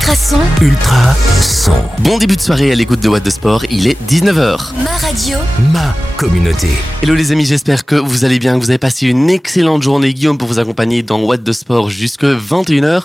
Ultrason, Ultra son. Bon début de soirée à l'écoute de What the Sport, il est 19h. ma radio, Ma communauté. Hello les amis, j'espère que vous allez bien, que vous avez passé une excellente journée. Guillaume pour vous accompagner dans What the Sport jusque 21h.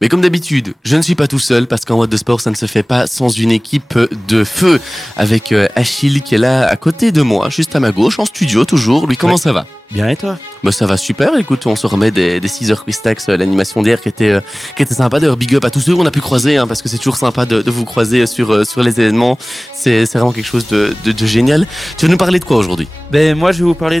Mais comme d'habitude, je ne suis pas tout seul parce qu'en What the Sport, ça ne se fait pas sans une équipe de feu. Avec euh, Achille qui est là à côté de moi, juste à ma gauche, en studio toujours. Lui, comment Ouais. ça va? Bien et toi Bah ça va super, écoute, on se remet des, des 6 heures Quiz Tax, euh, l'animation d'hier qui était, euh, qui était sympa. D'ailleurs, big up à tous ceux qu'on a pu croiser, hein, parce que c'est toujours sympa de, de vous croiser sur, euh, sur les événements. C'est vraiment quelque chose de, de, de génial. Tu veux nous parler de quoi aujourd'hui? Ben moi je vais vous parler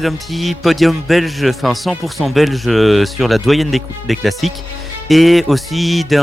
d'un petit podium belge, enfin 100% belge sur la doyenne des, des classiques et aussi du-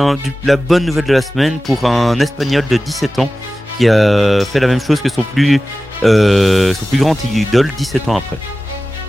la bonne nouvelle de la semaine pour un espagnol de 17 ans qui a fait la même chose que son plus, euh, son plus grand idole 17 ans après.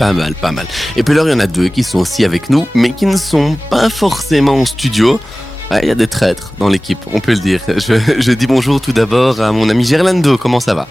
Pas mal, pas mal. Et puis alors, il y en a deux qui sont aussi avec nous, mais qui ne sont pas forcément en studio. Ouais, Il y a des traîtres dans l'équipe, on peut le dire. Je, je dis bonjour tout d'abord à mon ami Gerlando, comment ça va?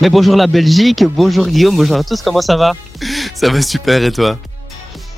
Mais bonjour la Belgique, bonjour Guillaume, bonjour à tous, comment ça va? Ça va super et toi?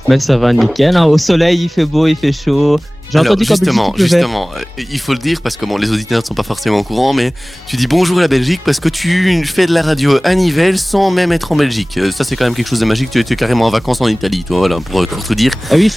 Mais ça va nickel, hein. au soleil il fait beau, il fait chaud. J'ai Alors justement, justement, euh, il faut le dire parce que bon, les auditeurs ne sont pas forcément au courant, mais tu dis bonjour à la Belgique parce que tu fais de la radio à Nivelles sans même être en Belgique. Euh, Ça c'est quand même quelque chose de magique. Tu es carrément en vacances en Italie, toi, voilà, pour, pour tout dire. Ah oui,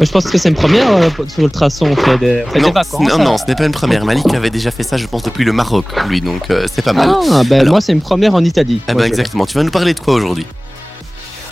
je pense que c'est une première euh, sur Ultrason, on fait des, on fait des non, vacances. non, hein. non, ce n'est pas une première. Malik avait déjà fait ça, je pense, depuis le Maroc, lui, donc euh, c'est pas mal. Ah, ben Alors- moi c'est une première en Italie. Moi, ben exactement. Tu vas nous parler de quoi aujourd'hui?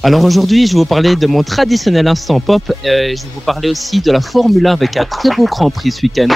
Alors aujourd'hui, je vais vous parler de mon traditionnel instant pop. euh, je vais vous parler aussi de la Formule 1 avec un très beau Grand Prix ce week-end.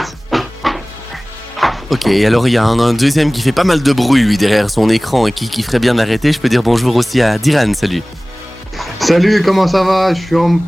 Ok, et alors il y a un, un deuxième qui fait pas mal de bruit, lui, derrière son écran et qui, qui ferait bien d'arrêter. Je peux dire bonjour aussi à Diran, salut. Salut, comment ça va? Je suis en...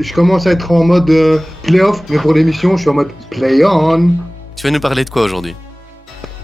Je commence à être en mode euh, playoff, mais pour l'émission, je suis en mode play on. Tu vas nous parler de quoi aujourd'hui?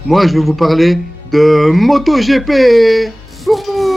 Moi, je vais vous parler de MotoGP. Boum, boum.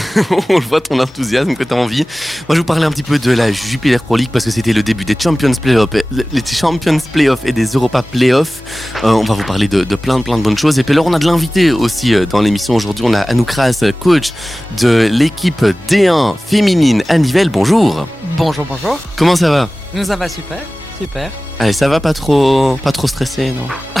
On le voit ton enthousiasme que tu as envie. Moi, je vais vous parler un petit peu de la Jupiler Pro League parce que c'était le début des Champions Playoffs, les Champions et des Europa Playoffs. Euh, on va vous parler de, de plein, de plein de bonnes choses. Et puis alors, on a de l'invité aussi euh, dans l'émission aujourd'hui. On a Anouk Ras, coach de l'équipe D1 féminine à Nivelles. Bonjour. Bonjour, bonjour. Comment ça va? Nous, ça va super, super. Allez, ça va pas trop, pas trop stressé, non Ah,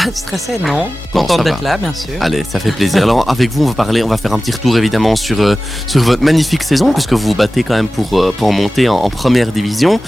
stressé, non. Ça d'être là, bien sûr. Allez, ça fait plaisir. Alors avec vous, on va parler, on va faire un petit retour évidemment sur euh, sur votre magnifique saison puisque vous vous battez quand même pour euh, pour monter en, en première division.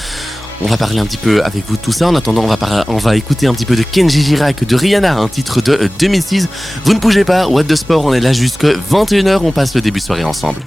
On va parler un petit peu avec vous de tout ça. En attendant, on va par- on va écouter un petit peu de Kenji Girac de Rihanna, un titre de euh, 2006. Vous ne bougez pas. What the Sport, on est là jusque 21h. On passe le début de soirée ensemble.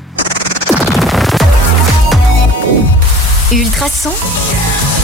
Ultrason, Ultra son.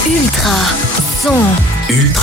Ultra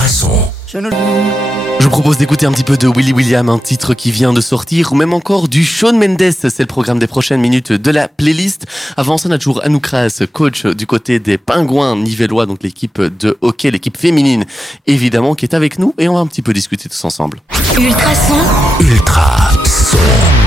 son. Je vous propose d'écouter un petit peu de Willy William, un titre qui vient de sortir, ou même encore du Shawn Mendes. C'est le programme des prochaines minutes de la playlist. Avant ça, on a toujours Anouk Ras, coach du côté des Pingouins nivellois, donc l'équipe de hockey, l'équipe féminine, évidemment, qui est avec nous, et on va un petit peu discuter tous ensemble. Ultrason, Ultra son.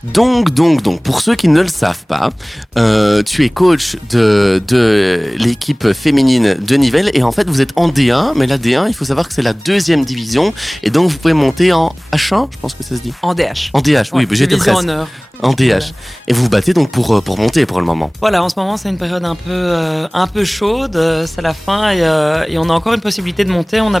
Donc, donc, donc, pour ceux qui ne le savent pas, euh, tu es coach de, de l'équipe féminine de Nivelles et en fait vous êtes en D1, mais la D1, il faut savoir que c'est la deuxième division et donc vous pouvez monter en H1, je pense que ça se dit. En DH. En DH, oui, Ouais, mais j'étais presque. honneur. En DH. Voilà. Et vous vous battez donc pour, euh, pour monter pour le moment. Voilà, en ce moment, c'est une période un peu, euh, un peu chaude. C'est la fin et, euh, et on a encore une possibilité de monter. On a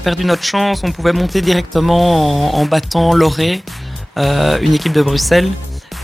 perdu notre chance. On pouvait monter directement en, en battant Loré, une équipe de Bruxelles.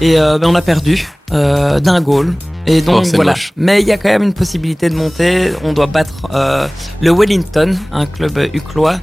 Et euh, ben, on a perdu euh, d'un goal. Et donc Oh, voilà. moche. Mais il y a quand même une possibilité de monter. On doit battre euh, le Wellington, un club uclois,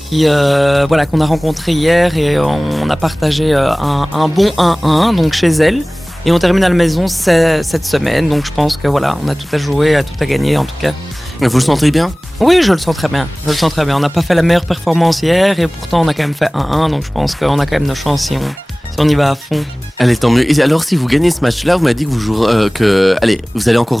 qui euh, voilà qu'on a rencontré hier et on a partagé euh, un, un bon 1-1 donc chez elle. Et on termine à la maison ce- cette semaine. Donc je pense que voilà, on a tout à jouer, à tout à gagner en tout cas. Vous le sentez bien? Oui, je le sens très bien. Je le sens très bien. On n'a pas fait la meilleure performance hier et pourtant on a quand même fait 1-1. Donc je pense qu'on a quand même nos chances si on, on y va à fond. Allez, tant mieux. Et alors, si vous gagnez ce match-là, vous m'avez dit que vous jouerez, euh, que, allez, vous allez encore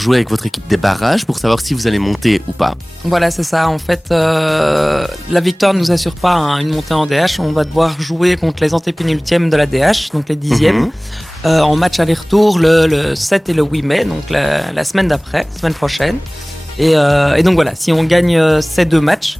jouer avec votre équipe des barrages pour savoir si vous allez monter ou pas. Voilà, c'est ça. En fait, euh, la victoire ne nous assure pas hein, une montée en DH. On va devoir jouer contre les antépénultièmes de la DH, donc les dixièmes, Mhm. euh, en match aller-retour le, le 7 et le 8 mai, donc la, la semaine d'après, semaine prochaine. Et, et donc voilà, si on gagne ces deux matchs,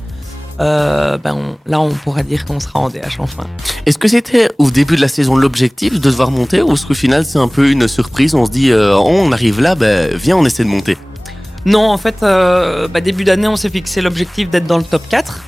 euh, ben on- là on pourra dire qu'on sera en DH enfin. Est-ce que c'était au début de la saison l'objectif de devoir monter ou est-ce qu'au final c'est un peu une surprise On se dit, euh, on arrive là, ben, viens, on essaie de monter? Non, en fait, euh, bah, début d'année, on s'est fixé l'objectif d'être dans le top 4.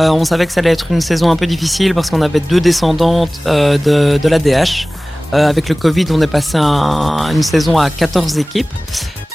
Euh, on savait que ça allait être une saison un peu difficile parce qu'on avait deux descendantes de, de la DH. Euh, avec le Covid, on est passé un- une saison à 14 équipes.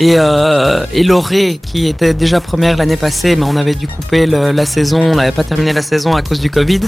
Et, euh, et Loré, qui était déjà première l'année passée, mais on avait dû couper la saison, on n'avait pas terminé la saison à cause du Covid,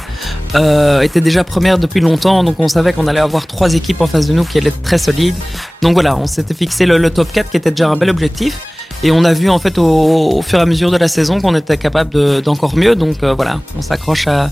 euh, était déjà première depuis longtemps. Donc on savait qu'on allait avoir trois équipes en face de nous qui allaient être très solides. Donc voilà, on s'était fixé le, top 4 qui était déjà un bel objectif. Et on a vu en fait au, fur et à mesure de la saison qu'on était capable de- d'encore mieux. Donc voilà, on s'accroche à,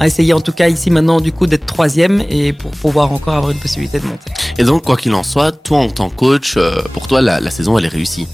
à essayer en tout cas ici maintenant du coup d'être troisième et pour pouvoir encore avoir une possibilité de monter. Et donc, quoi qu'il en soit, toi en tant que coach, euh, pour toi, la, la saison, elle est réussie.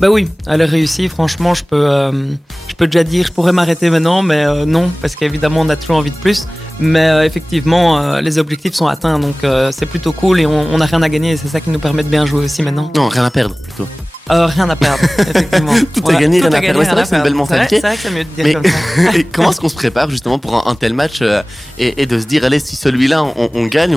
Bah oui, elle est réussie. Franchement, je peux, euh, je peux déjà dire, je pourrais m'arrêter maintenant, mais euh, non, parce qu'évidemment, on a toujours envie de plus. Mais euh, effectivement, les objectifs sont atteints, donc c'est plutôt cool et on on n'a rien à gagner. Et c'est ça qui nous permet de bien jouer aussi maintenant. Non, rien à perdre plutôt. Euh, rien à perdre, effectivement. Tout On à gagner, rien à perdre. C'est vrai que c'est une belle mentalité. C'est vrai, c'est vrai que c'est mieux de dire Mais- comme ça. Et comment est-ce qu'on se prépare justement pour un, un tel match euh, et, et de se dire, allez, si celui-là, on, on gagne,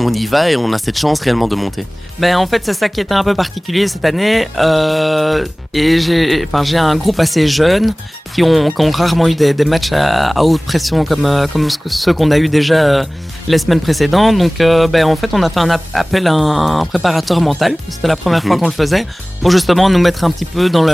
on y va et on a cette chance réellement de monter? Ben, en fait, c'est ça qui était un peu particulier cette année. Euh, et j'ai, enfin, j'ai un groupe assez jeune qui ont, qui ont rarement eu des, des matchs à, à haute pression comme, euh, comme ceux qu'on a eu déjà euh, les semaines précédentes. Donc, euh, ben, en fait, on a fait un ap- appel à un, préparateur mental. C'était la première Mhm. fois qu'on le faisait pour justement nous mettre un petit peu dans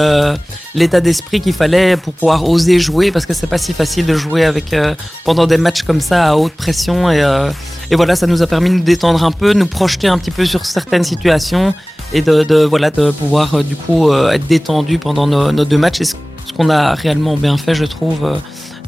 l'état d'esprit qu'il fallait pour pouvoir oser jouer parce que c'est pas si facile de jouer avec euh, pendant des matchs comme ça à haute pression et euh, et voilà, ça nous a permis de nous détendre un peu, de nous projeter un petit peu sur certaines situations et de, de, voilà, de pouvoir du coup être détendu pendant nos, nos deux matchs. Et ce, qu'on a réellement bien fait, je trouve, euh,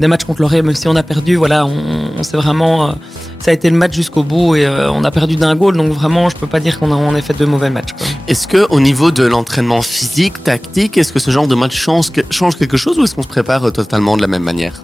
des matchs contre l'Oré, même si on a perdu, voilà, on, s'est vraiment, euh, ça a été le match jusqu'au bout et euh, on a perdu d'un goal, donc vraiment, je peux pas dire qu'on a, a fait deux mauvais matchs. Est-ce que au niveau de l'entraînement physique, tactique, est-ce que ce genre de match change, que- change quelque chose ou est-ce qu'on se prépare totalement de la même manière?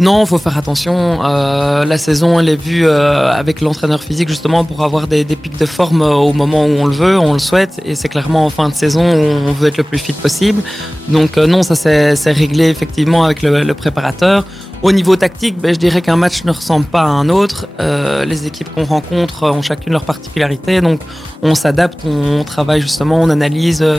Non, faut faire attention. Euh, la saison, elle est vue euh, avec l'entraîneur physique justement pour avoir des, pics de forme euh, au moment où on le veut, on le souhaite. Et c'est clairement en fin de saison où on veut être le plus fit possible. Donc non, ça c'est réglé effectivement avec le préparateur. Au niveau tactique, ben, je dirais qu'un match ne ressemble pas à un autre. Euh, les équipes qu'on rencontre ont chacune leur particularité. Donc on s'adapte, on travaille justement, on analyse euh,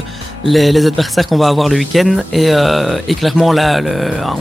les, adversaires qu'on va avoir le week-end. Et, euh, clairement, là,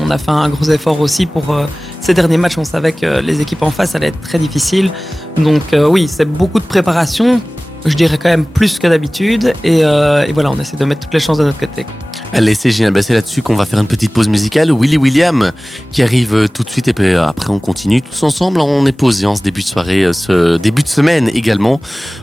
on a fait un gros effort aussi pour ces derniers matchs. On savait que les équipes en face allaient être très difficiles. Donc oui, c'est beaucoup de préparation. Je dirais quand même plus que d'habitude. Et, euh, et voilà, on essaie de mettre toutes les chances de notre côté. Allez, c'est génial. Bah, c'est là-dessus qu'on va faire une petite pause musicale. Willy William qui arrive euh, tout de suite et puis euh, après on continue tous ensemble. On est posé en ce début de soirée, ce début de semaine également.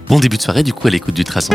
Bon début de soirée du coup à l'écoute du traçon.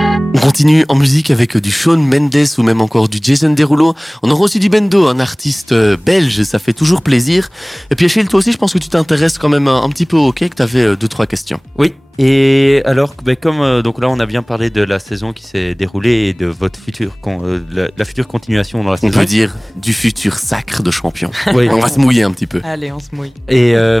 On continue en musique avec euh, du Shawn Mendes ou même encore du Jason Derulo. On aura aussi du Bendo, un artiste euh, belge, ça fait toujours plaisir. Et puis Achille, toi aussi, je pense que tu t'intéresses quand même un, un petit peu au hockey, que tu avais deux, trois questions. Oui. Et alors, ben, comme euh, donc là, on a bien parlé de la saison qui s'est déroulée et de votre future, con- euh, la, la future continuation dans la On saison. peut dire du futur sacre de champion. Oui. On va se mouiller un petit peu. Allez, on se mouille. Et euh,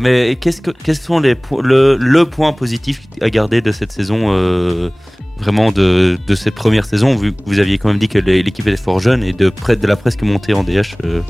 mais qu'est-ce que quels sont les le, le point positif à garder de cette saison euh, vraiment de, de cette première saison vu que vous aviez quand même dit que l'équipe était fort jeune et de près de la presque montée en DH. euh,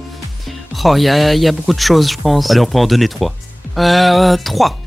Oh, il y y a beaucoup de choses, je pense. Allez, on peut en donner trois. Euh, trois.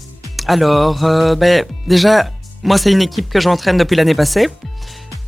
Alors, euh, ben, déjà, moi, c'est une équipe que j'entraîne depuis l'année passée.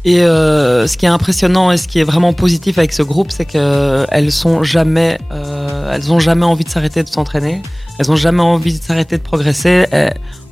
Et euh, ce qui est impressionnant et ce qui est vraiment positif avec ce groupe, c'est qu'elles sont jamais, euh, elles ont jamais envie de s'arrêter de s'entraîner. Elles ont jamais envie de s'arrêter de progresser.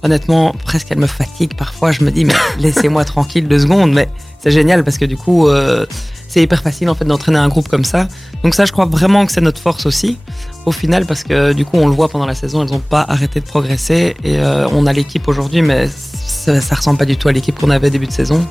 Honnêtement, presque elles me fatiguent parfois. Je me dis, mais laissez-moi tranquille deux secondes. Mais c'est génial parce que du coup, euh, c'est hyper facile en fait d'entraîner un groupe comme ça. Donc ça, je crois vraiment que c'est notre force aussi au final parce que du coup on le voit pendant la saison elles n'ont pas arrêté de progresser. Et euh, on a l'équipe aujourd'hui mais ça, ça ressemble pas du tout à l'équipe qu'on avait début de saison.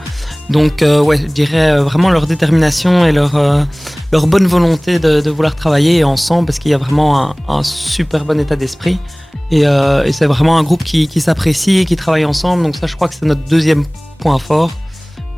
Donc euh, ouais je dirais euh, vraiment leur détermination et leur euh, leur bonne volonté de, vouloir travailler ensemble parce qu'il y a vraiment un, super bon état d'esprit. Et, et c'est vraiment un groupe qui, qui s'apprécie qui travaille ensemble. Donc ça je crois que c'est notre deuxième point fort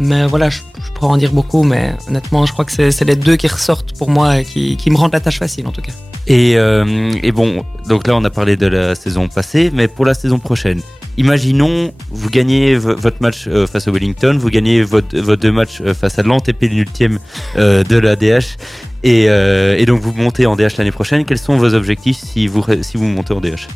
mais voilà, je, pourrais en dire beaucoup, mais honnêtement, je crois que c'est les deux qui ressortent pour moi et qui, qui me rendent la tâche facile en tout cas. Et, euh, et bon, donc là on a parlé de la saison passée, mais pour la saison prochaine, imaginons vous gagnez votre match euh, face au Wellington, vous gagnez votre, vos deux matchs euh, face à euh, de la DH, et, et donc vous montez en DH l'année prochaine. Quels sont vos objectifs si vous, si vous montez en DH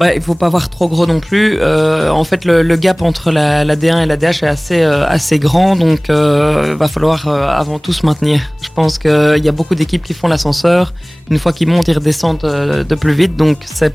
Ouais, il faut pas voir trop gros non plus. Euh, en fait, le, le gap entre la, la D1 et la DH est assez, euh, assez grand, donc euh, va falloir euh, avant tout se maintenir. Je pense qu'il y a beaucoup d'équipes qui font l'ascenseur. Une fois qu'ils montent, ils redescendent euh, de plus vite, donc c'est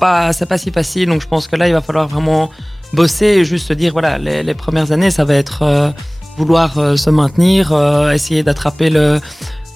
pas, c'est pas si facile. Donc je pense que là, il va falloir vraiment bosser et juste se dire, voilà, les, les premières années, ça va être vouloir se maintenir, essayer d'attraper le,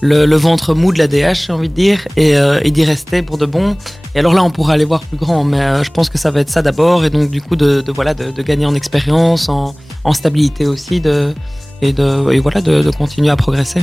le, le ventre mou de la DH, j'ai envie de dire, et, euh, et d'y rester pour de bon. Et alors là, on pourra aller voir plus grand, mais euh, je pense que ça va être ça d'abord, et donc du coup de, de voilà de, de gagner en expérience, en, en stabilité aussi, de et de et voilà de, de continuer à progresser.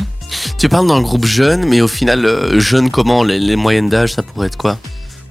Tu parles d'un groupe jeune, mais au final, euh, jeune comment? Les, les moyennes d'âge, ça pourrait être quoi?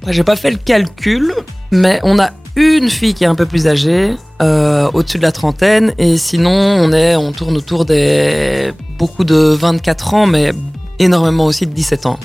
Ouais, J'ai pas fait le calcul, mais on a une fille qui est un peu plus âgée, euh, au-dessus de la trentaine, et sinon on est on tourne autour des beaucoup de 24 ans, mais énormément aussi de 17 ans.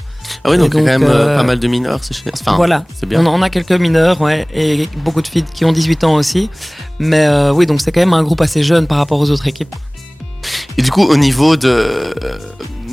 Ah oui, donc, donc, quand même euh, euh, pas mal de mineurs, enfin, voilà. c'est bien. On en a quelques mineurs, ouais, et beaucoup de filles qui ont 18 ans aussi. Mais euh, oui, donc c'est quand même un groupe assez jeune par rapport aux autres équipes. Et du coup, au niveau de,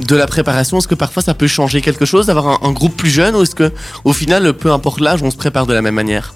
de la préparation, est-ce que parfois ça peut changer quelque chose d'avoir un, un groupe plus jeune ou est-ce que au final, peu importe l'âge, on se prépare de la même manière?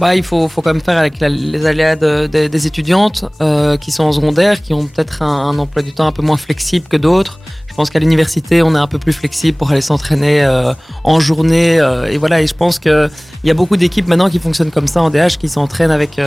Bah, il faut, faut quand même faire avec les aléas de- de- des étudiantes euh, qui sont en secondaire, qui ont peut-être un, emploi du temps un peu moins flexible que d'autres. Je pense qu'à l'université, on est un peu plus flexible pour aller s'entraîner euh, en journée. euh, et voilà, et je pense qu'il y a beaucoup d'équipes maintenant qui fonctionnent comme ça en DH, qui s'entraînent avec,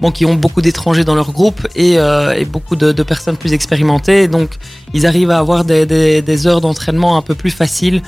bon, qui ont beaucoup d'étrangers dans leur groupe et, beaucoup de, personnes plus expérimentées. Donc, ils arrivent à avoir des heures d'entraînement un peu plus faciles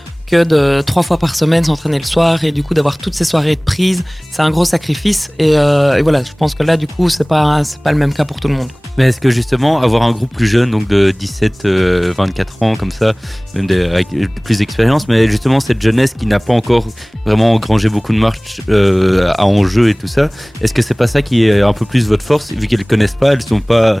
de trois fois par semaine s'entraîner le soir et du coup d'avoir toutes ces soirées de prise, c'est un gros sacrifice et, euh, voilà, je pense que là du coup c'est pas pas le même cas pour tout le monde. Mais est-ce que justement, avoir un groupe plus jeune, donc de 17, euh, 24 ans, comme ça, même des- avec plus d'expérience, mais justement cette jeunesse qui n'a pas encore vraiment engrangé beaucoup de marches euh, à enjeu et tout ça, est-ce que c'est pas ça qui est un peu plus votre force, vu qu'elles connaissent pas, elles n'ont pas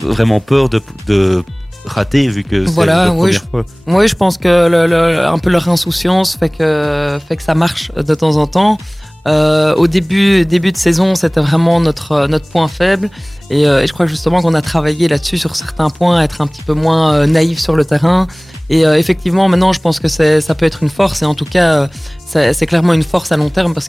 vraiment peur de rater, vu que c'est Voilà, la oui, je- fois Oui, je pense que le, le- un peu leur insouciance fait que fait que ça marche de temps en temps. Euh, au début début de saison, c'était vraiment notre notre point faible et, euh, et je crois justement qu'on a travaillé là-dessus sur certains points, être un petit peu moins euh, naïf sur le terrain. Et effectivement, maintenant, je pense que ça peut être une force et en tout cas, c'est clairement une force à long terme parce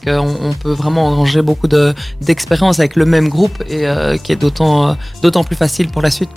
qu'on on peut vraiment engranger beaucoup de d'expérience avec le même groupe et qui est d'autant d'autant plus facile pour la suite.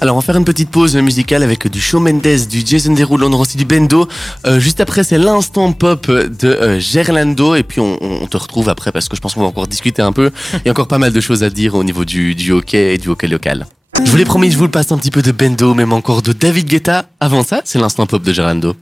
Alors, on va faire une petite pause musicale avec du Shawn Mendes, du Jason Derulo, on aura aussi du Bendo. Euh, juste après, c'est l'instant pop de euh, Gerlando. Et puis, on, on te retrouve après parce que je pense qu'on va encore discuter un peu. Il y a encore pas mal de choses à dire au niveau du, du hockey et du hockey local. Je vous l'ai promis, je vous le passe un petit peu de Bendo, même encore de David Guetta. Avant ça, c'est l'instant pop de Gerlando.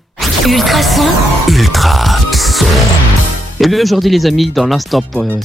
Ultrason, Ultra son. Et bien aujourd'hui les amis, dans l'instant euh,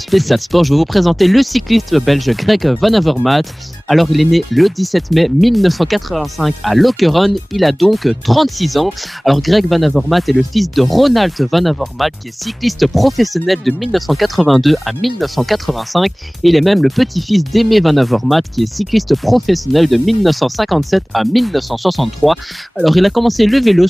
spécial sport, je vais vous présenter le cycliste belge Greg Van Avermaet. Alors il est né le 17 mai 1985 à Lokeren, il a donc 36 ans. Alors Greg Van Avermaet est le fils de Ronald Van Avermaet qui est cycliste professionnel de 1982 à 1985 et il est même le petit-fils d'Aimé Van Avermaet qui est cycliste professionnel de 1957 à 1963. Alors il a commencé le vélo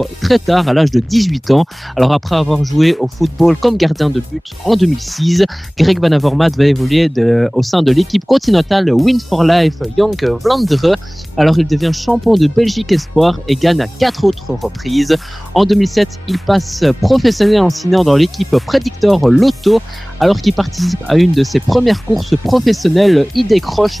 très tard à l'âge de 18 ans. Alors après avoir joué au football comme gardien de but en 2006, Greg Van Avermaet va évoluer au sein de l'équipe continentale Win for Life Young Vlaanderen. Alors il devient champion de Belgique Espoir et gagne à quatre autres reprises. En 2007, il passe professionnel en signant dans l'équipe Predictor Lotto. Alors qu'il participe à une de ses premières courses professionnelles, il décroche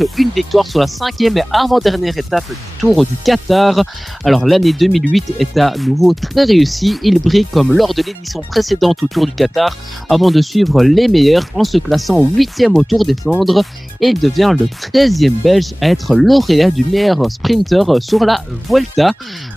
une victoire sur la cinquième et avant-dernière étape du Tour du Qatar. Alors l'année 2008 est à nouveau très réussie. Il brille comme lors de l'édition précédente au Tour du Qatar avant de suivre les meilleurs en se classant huitième au Tour des Flandres et il devient le 13e Belge à être lauréat du meilleur sprinter sur la Vuelta.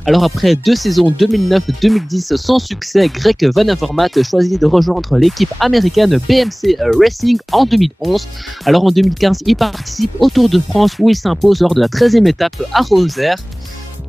Alors après deux saisons 2009-2010 sans succès, Greg Van Avermaet choisit de rejoindre l'équipe américaine BMC Racing en 2011. Alors en 2015, il participe au Tour de France où il s'impose lors de la 13e étape à Rosaire.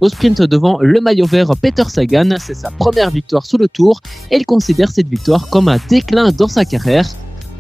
Au sprint devant le maillot vert Peter Sagan, c'est sa première victoire sur le tour et il considère cette victoire comme un déclin dans sa carrière.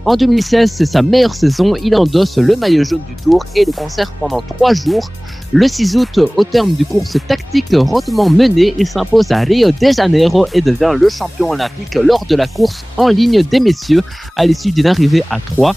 En 2016, c'est sa meilleure saison, il endosse le maillot jaune du tour et le conserve pendant trois jours. Le 6 août, au terme du course tactique rondement menée, il s'impose à Rio de Janeiro et devient le champion olympique lors de la course en ligne des messieurs à l'issue d'une arrivée à 3.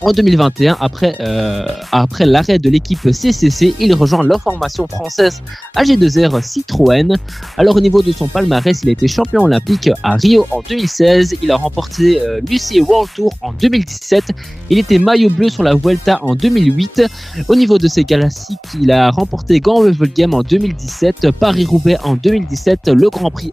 En 2021, après, euh, après l'arrêt de l'équipe CCC, il rejoint la formation française AG2R Citroën. Alors au niveau de son palmarès, il a été champion olympique à Rio en 2016. Il a remporté euh, l'UCI World Tour en 2017. Il était maillot bleu sur la Vuelta en 2008. Au niveau de ses classiques, il a remporté Grand Level Game en 2017, Paris-Roubaix en 2017, le Grand Prix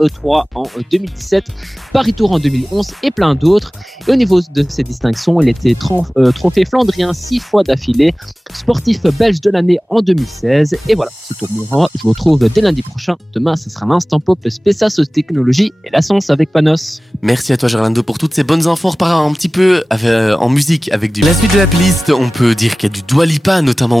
E3 en 2017, Paris Tour en 2011 et plein d'autres. Et au niveau de ses distinctions, il était euh, trophée flandrien six fois d'affilée, sportif belge de l'année en 2016. Et voilà, c'est tout. Je vous retrouve dès lundi prochain. Demain, ce sera l'instant pop spécial sauce technologie et la science avec Panos. Merci à toi Gerlando pour toutes ces bonnes infos. On un petit peu euh, en musique avec du... La suite de la playlist, on peut dire qu'il y a du Dua Lipa notamment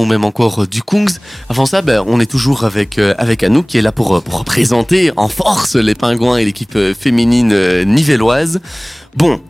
ou même encore euh, du Kungs. Avant ça, ben, on est toujours avec, euh, avec Anouk qui est là pour, euh, pour représenter en force les pingouins et l'équipe euh, féminine euh, nivelloise. Bon,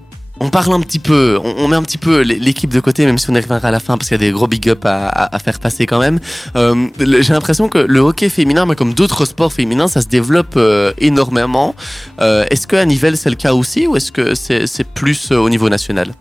on parle un petit peu, on, met un petit peu l'é- l'équipe de côté, même si on y reviendra à la fin parce qu'il y a des gros big up à, faire passer quand même. Euh, J'ai l'impression que le hockey féminin, mais comme d'autres sports féminins, ça se développe euh, énormément. Euh, est-ce qu'à Nivelles c'est le cas aussi ou est-ce que c'est plus au niveau national?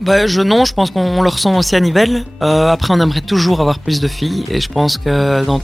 Bah, je non, je pense qu'on le ressent aussi à Nivelles. Après, on aimerait toujours avoir plus de filles et je pense que dans,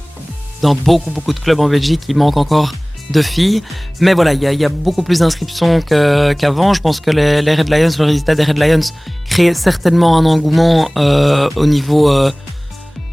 dans beaucoup beaucoup de clubs en Belgique, il manque encore de filles. Mais voilà, il y a, beaucoup plus d'inscriptions qu'avant. je pense que les, Red Lions, le résultat des Red Lions crée certainement un engouement euh, au niveau euh,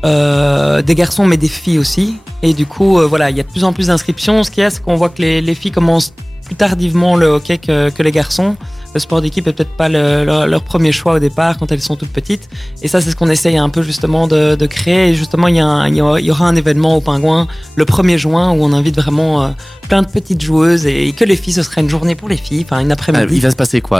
euh, des garçons, mais des filles aussi. Et du coup, voilà, il y a de plus en plus d'inscriptions. Ce qu'il y a, c'est qu'on voit que les, les filles commencent plus tardivement le hockey que les garçons. Le sport d'équipe est peut-être pas le- leur, leur premier choix au départ quand elles sont toutes petites. Et ça, c'est ce qu'on essaye un peu justement de, de créer. Et justement, il y, a un- il y aura- un événement au Pingouin le 1er juin où on invite vraiment euh, plein de petites joueuses et, que les filles, ce sera une journée pour les filles, enfin une Ah, après-midi. Il va se passer quoi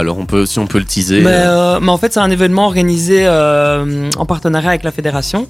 alors? On peut, Si on peut le teaser. Mais, euh, euh, mais en fait, c'est un événement organisé euh, en partenariat avec la fédération.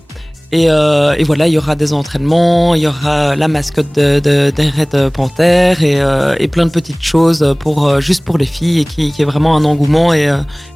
Et, euh, et voilà, il y aura des entraînements, il y aura la mascotte de, de, des Red Panthers et, euh, plein de petites choses pour, euh, juste pour les filles et qui, est vraiment un engouement. Et,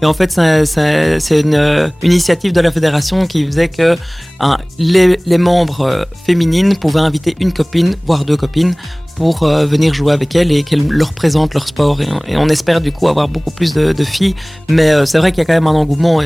en fait, c'est- une, initiative de la fédération qui faisait que hein, les, membres féminines pouvaient inviter une copine, voire deux copines, pour venir jouer avec elles et qu'elles leur présentent leur sport. Et on, espère du coup avoir beaucoup plus de, filles. Mais c'est vrai qu'il y a quand même un engouement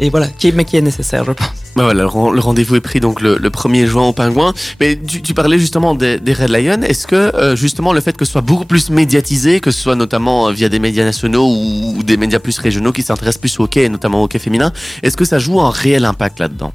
et voilà, qui est, nécessaire, je pense. voilà, le, ren- le rendez-vous est pris donc le, le 1er juin au Pingouin. Mais tu, parlais justement des, des Red Lions. Est-ce que euh, justement le fait que ce soit beaucoup plus médiatisé, que ce soit notamment euh, via des médias nationaux ou, ou des médias plus régionaux qui s'intéressent plus au hockey et notamment au hockey féminin, est-ce que ça joue un réel impact là-dedans?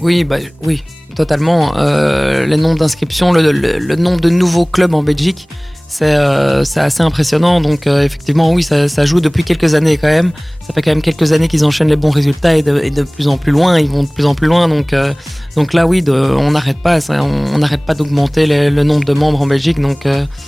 Oui, bah, oui, totalement. Euh, le nombre d'inscriptions, le, le- le nombre de nouveaux clubs en Belgique, c'est euh, assez impressionnant. Donc euh, effectivement, oui, ça, ça joue depuis quelques années quand même. Ça fait quand même quelques années qu'ils enchaînent les bons résultats et de, et de plus en plus loin. Ils vont de plus en plus loin. Donc, euh, donc là, oui, de- on n'arrête pas. ça, on n'arrête pas d'augmenter les- le nombre de membres en Belgique. Donc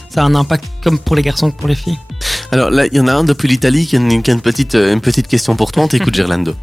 ça a un impact comme pour les garçons que pour les filles. Alors là, il y en a un depuis l'Italie qui a une, qui a une petite, une petite question pour toi. On t'écoute, Gerlando.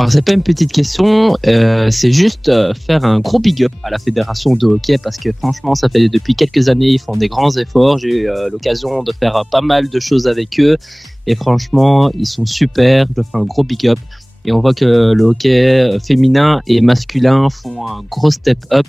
Alors, c'est pas une petite question, euh, c'est juste euh, faire un gros big up à la fédération de hockey parce que franchement, ça fait depuis quelques années, ils font des grands efforts. J'ai eu euh, l'occasion de faire pas mal de choses avec eux et franchement, ils sont super. Je fais un gros big up et on voit que le hockey féminin et masculin font un gros step up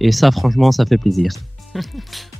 et ça, franchement, ça fait plaisir.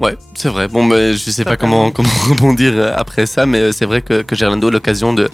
Ouais, c'est vrai. Bon, mais je sais pas comment, comment rebondir euh, après ça, mais euh, c'est vrai que, que Gerlando a l'occasion de,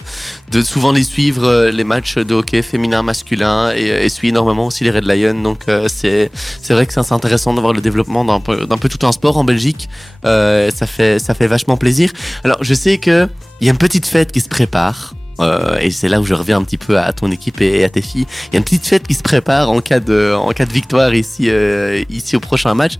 de souvent les suivre, euh, les matchs de hockey féminin, masculin, et, et suit énormément aussi les Red Lions. Donc, c'est c'est vrai que c'est intéressant de voir le développement d'un peu, d'un peu tout un sport en Belgique. Euh, ça, fait, ça fait vachement plaisir. Alors, je sais qu'il y a une petite fête qui se prépare. Euh, et c'est là où je reviens un petit peu à ton équipe et, et à tes filles. Il y a une petite fête qui se prépare en cas de, en cas de victoire ici, euh, ici au prochain match.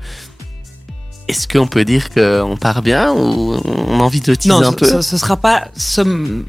Est-ce qu'on peut dire qu'on part bien ou on a envie de teaser Non, un ce, peu? ce- ce sera pas.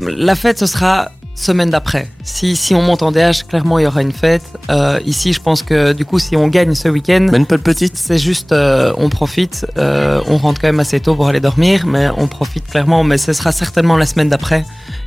La fête, ce sera semaine d'après. Si, si on monte en DH, clairement, il y aura une fête. Euh, ici, je pense que du coup, si on gagne ce week-end, Même pas de petite c'est juste, euh, on profite. euh, on rentre quand même assez tôt pour aller dormir, mais on profite clairement. Mais ce sera certainement la semaine d'après.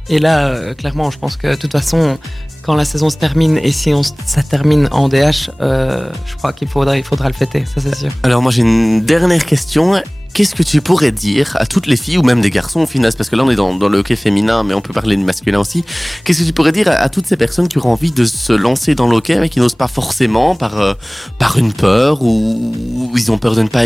Et là, euh, clairement, je pense que de toute façon, quand la saison se termine et si on, ça termine en DH, je crois qu'il faudra, il faudra le fêter, ça c'est sûr. Alors moi j'ai une dernière question. Qu'est-ce que tu pourrais dire à toutes les filles ou même des garçons au final? Parce que là on est dans, le hockey féminin mais on peut parler du masculin aussi. Qu'est-ce que tu pourrais dire à, toutes ces personnes qui auraient envie de se lancer dans le hockey mais qui n'osent pas forcément par, euh, par une peur ou, ils ont peur de ne pas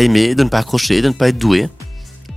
aimer, de ne pas accrocher, de ne pas être doués?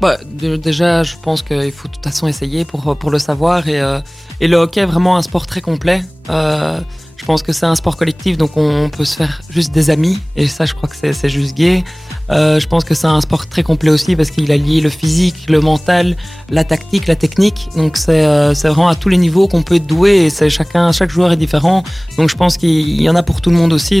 Bah, déjà, je pense qu'il faut de toute façon essayer pour, pour le savoir. Et, euh, et le hockey est vraiment un sport très complet. Euh, je pense que c'est un sport collectif, donc on peut se faire juste des amis. Et ça, je crois que c'est juste gay. Euh, je pense que c'est un sport très complet aussi parce qu'il allie le physique, le mental, la tactique, la technique. Donc c'est euh, vraiment à tous les niveaux qu'on peut être doué. Et chacun, chaque joueur est différent. Donc je pense qu'il y en a pour tout le monde aussi.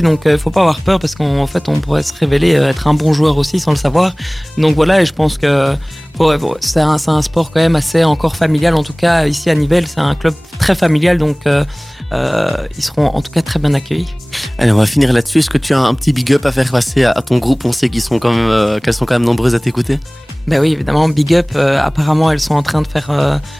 Donc il faut pas avoir peur parce qu'en fait, on pourrait se révéler euh, être un bon joueur aussi sans le savoir. Donc voilà, et je pense que Ouais, bon, c'est un, sport quand même assez encore familial. En tout cas, ici à Nivelles, c'est un club très familial, donc euh, euh, ils seront en tout cas très bien accueillis. Allez, on va finir là-dessus. Est-ce que tu as un petit big up à faire passer à, à ton groupe? On sait qu'ils sont quand même, euh, qu'elles sont quand même nombreuses à t'écouter. Ben oui, évidemment, big up. apparemment, elles sont en train de faire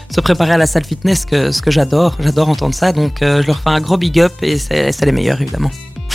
se préparer à la salle fitness, que, ce que j'adore. J'adore entendre ça, donc je leur fais un gros big up et c'est les meilleurs évidemment.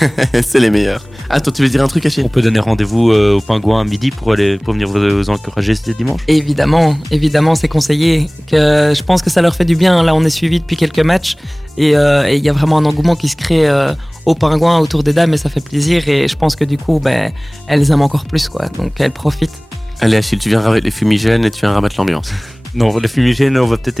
c'est les meilleurs. Attends, tu veux dire un truc, Achille On peut donner rendez-vous euh, au Pingouin à midi pour, aller, pour venir vous, vous encourager ce dimanche. Évidemment, évidemment, c'est conseillé. Que je pense que ça leur fait du bien. Là, on est suivi depuis quelques matchs et euh, il y a vraiment un engouement qui se crée euh, au pingouin autour des dames et ça fait plaisir. Et je pense que du coup, ben, elles aiment encore plus, quoi. Donc elles profitent. Allez, Achille, tu viens avec les fumigènes et tu viens rabattre l'ambiance. Non, les fumigènes, on va peut-être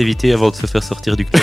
éviter avant de se faire sortir du club.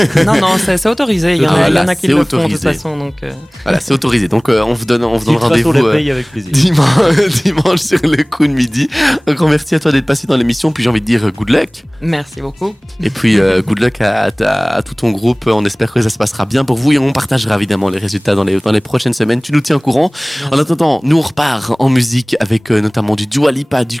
euh. non, non, c'est autorisé. Il y en a, il y en Voilà, a qui c'est le font de toute autorisé. façon. Donc, euh, Voilà, c'est autorisé. Donc, euh, on vous donne, on vous donne rendez-vous. euh. Dimanche, dimanche sur le coup de midi. Un grand merci à toi d'être passé dans l'émission. Puis j'ai envie de dire good luck. merci beaucoup. Et puis euh, good luck à, à- à tout ton groupe. On espère que ça se passera bien pour vous et on partagera évidemment les résultats dans les, dans les prochaines semaines. Tu nous tiens au courant. En attendant, nous on repart en musique avec euh, notamment du Dua Lipa, du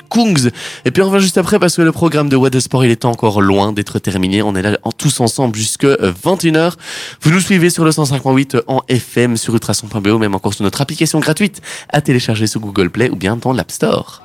Kungs. Et puis on revient juste après parce que le programme de What the Sport il est encore loin d'être terminé. On est là en- tous ensemble jusque euh, 21h. Vous nous suivez sur le 158 en FM sur ultrason.be, même encore sur notre application gratuite à télécharger sur Google Play ou bien dans l'App Store.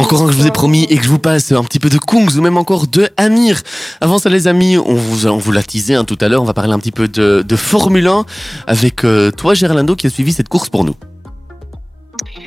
Encore un que je vous ai promis et que je vous passe un petit peu de Kungs ou même encore de Amir. Avant ça les amis, on vous, on vous l'a teasé hein, tout à l'heure, on va parler un petit peu de, de Formule 1 avec euh, toi Gerlando qui a suivi cette course pour nous.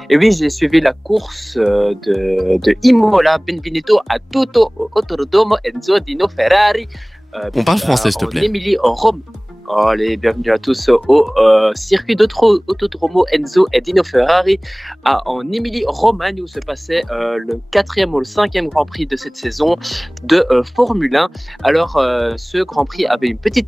Et oui, j'ai suivi la course euh, de, de Imola Benvenuto a tutto Autodromo Enzo Dino Ferrari. Euh, On parle français, euh, s'il te en plaît. Émilie Rome. Oh, Allez, bienvenue à tous au euh, circuit d'auto- Autodromo Enzo et Dino Ferrari à, en Émilie-Romagne où se passait euh, le quatrième ou le cinquième Grand Prix de cette saison de euh, Formule 1. Alors, ce Grand Prix avait une petite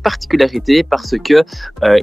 particularité parce que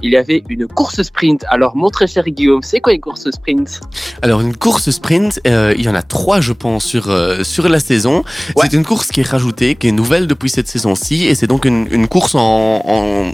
il y avait une course sprint. Alors, mon très cher Guillaume, c'est quoi une course sprint? Alors une course sprint, il y en a trois je pense sur, sur la saison. Ouais. C'est une course qui est rajoutée, qui est nouvelle depuis cette saison-ci et c'est donc une, course en,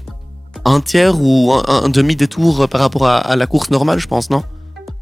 un tiers ou un, demi-détour par rapport à la course normale je pense, non?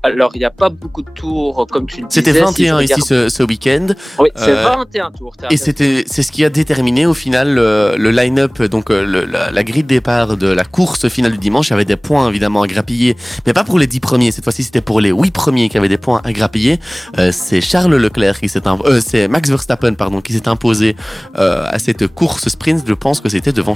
Alors, il n'y a pas beaucoup de tours, comme tu le disais. C'était si je 21 ici regarde- ce, ce week-end Oui, c'est Euh, 21 tours. t'as et c'était c'est ce qui a déterminé au final le, le line-up, donc euh, le- la, la grille de départ de la course finale du dimanche. Il y avait des points évidemment à grappiller, mais pas pour les 10 premiers. Cette fois-ci, c'était pour les 8 premiers qui avaient des points à grappiller. Euh, c'est Charles Leclerc qui s'est euh, c'est Max Verstappen pardon qui s'est imposé euh, à cette course sprint. Je pense que c'était devant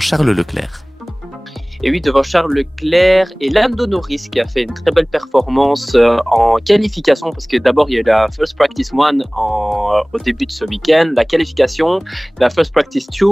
Charles Leclerc. Et oui, devant Charles Leclerc et Lando Norris qui a fait une très belle performance euh, en qualification parce que d'abord il y a eu la First Practice One en, euh, au début de ce week-end, la qualification, la First Practice 2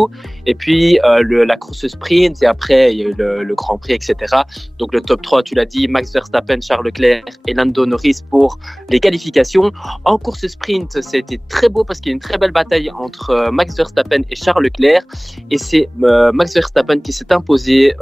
et puis euh, la course sprint et après il y a eu le, Grand Prix, etc. Donc le top 3, tu l'as dit, Max Verstappen, Charles Leclerc et Lando Norris pour les qualifications. En course sprint, c'était très beau parce qu'il y a une très belle bataille entre Max Verstappen et Charles Leclerc et c'est Max Verstappen qui s'est imposé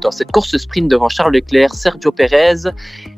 dans cette course sprint devant Charles Leclerc, Sergio Perez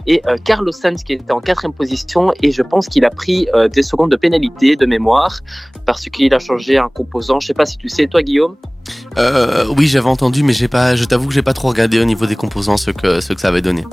et euh, Carlos Sainz qui était en quatrième position et je pense qu'il a pris euh, des secondes de pénalité de mémoire parce qu'il a changé un composant. Je sais pas si tu sais toi Guillaume? Euh, oui, j'avais entendu, mais j'ai pas. Je t'avoue que j'ai pas trop regardé au niveau des composants ce que ce que ça avait donné.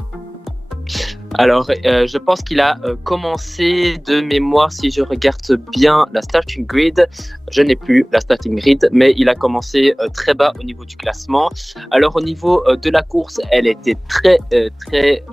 Alors, euh, je pense qu'il a euh, commencé de mémoire, si je regarde bien la starting grid. Je n'ai plus la starting grid, mais il a commencé euh, très bas au niveau du classement. Alors, au niveau de la course, elle était très, très,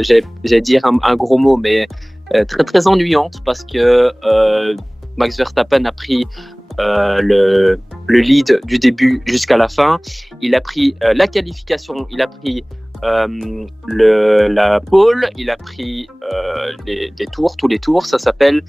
j'ai- dire un, gros mot, mais très, très ennuyante parce que Max Verstappen a pris le, le lead du début jusqu'à la fin. Il a pris la qualification, il a pris euh, le, la pole, il a pris euh, les, les tours, tous les tours. Ça s'appelle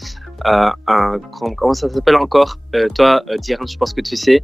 euh, un. Comment ça s'appelle encore? Toi, Diran, je pense que tu sais.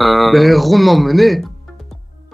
Un- Ben, rondement mené.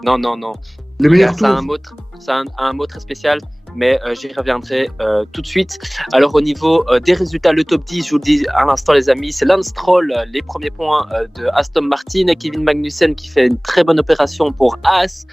Non, non, non. Y a- meilleurs ça a un tours. mot, tr- ça a un, un mot très spécial. Mais euh, j'y reviendrai euh, tout de suite. Alors au niveau euh, des résultats, le top 10, je vous le dis à l'instant les amis, c'est Lance Stroll, euh, les premiers points de Aston Martin, Kevin Magnussen qui fait une très bonne opération pour As.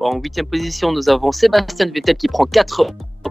En huitième position, nous avons Sébastien Vettel qui prend 4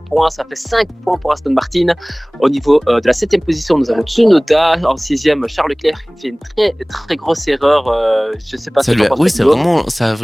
points, ça fait 5 points pour Aston Martin. Au niveau euh, de la septième position, nous avons Tsunoda. En sixième, Charles Leclerc qui fait une très très grosse erreur. euh, je sais pas Ça que lui a, oui, c'est vraiment, ça,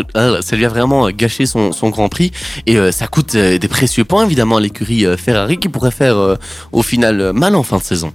ça lui a vraiment gâché son, son Grand Prix et euh, ça coûte des précieux points évidemment à l'écurie euh, Ferrari qui pourrait faire euh, au final euh, mal en fin de saison.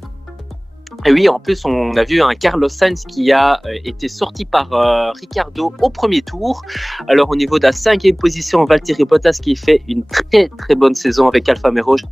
Et oui, en plus, on a vu un Carlos Sainz qui a été sorti par euh, Ricardo au premier tour. Alors, au niveau de la cinquième position, Valtteri Bottas qui fait une très très bonne saison avec Alfa Romeo. Je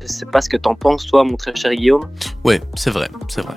ne sais pas ce que t'en penses, toi, mon très cher Guillaume. Ouais, c'est vrai, c'est vrai.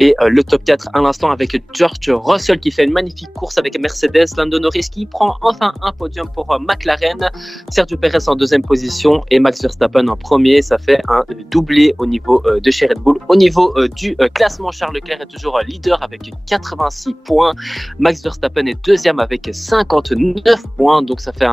Et euh, le top 4 à l'instant avec George Russell qui fait une magnifique course avec Mercedes, Lando Norris qui prend enfin un podium pour euh, McLaren, Sergio Perez en deuxième position et Max Verstappen en premier. Ça fait un doublé au niveau euh, de chez Red Bull. Au niveau du classement, Charles Leclerc est toujours leader avec 86 points. Max Verstappen est deuxième avec 59 points, donc ça fait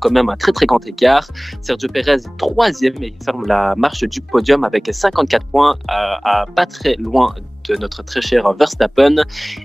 quand même un très très grand écart. Sergio Perez est troisième et il ferme la marche du podium avec 54 points à, pas très loin notre très cher Verstappen.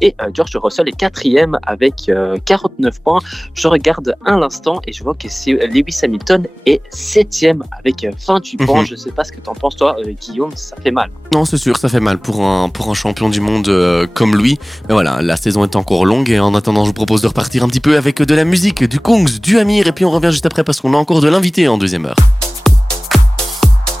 Et euh, George Russell est quatrième avec euh, 49 points. Je regarde un instant et je vois que c'est Lewis Hamilton est septième avec euh, 28 points. Mhm. Je sais pas ce que t'en penses toi, euh, Guillaume, ça fait mal. Non, c'est sûr, ça fait mal pour un, pour un champion du monde euh, comme lui. Mais voilà, la saison est encore longue et en attendant, je vous propose de repartir un petit peu avec de la musique, du Kongs, du Amir et puis on revient juste après parce qu'on a encore de l'invité en deuxième heure.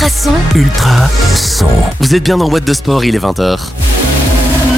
Ultrason, Ultra son. Vous êtes bien dans What de Sport, il est 20h.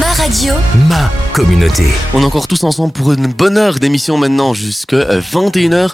ma radio, Ma communauté. On est encore tous ensemble pour une bonne heure d'émission maintenant, jusque 21h.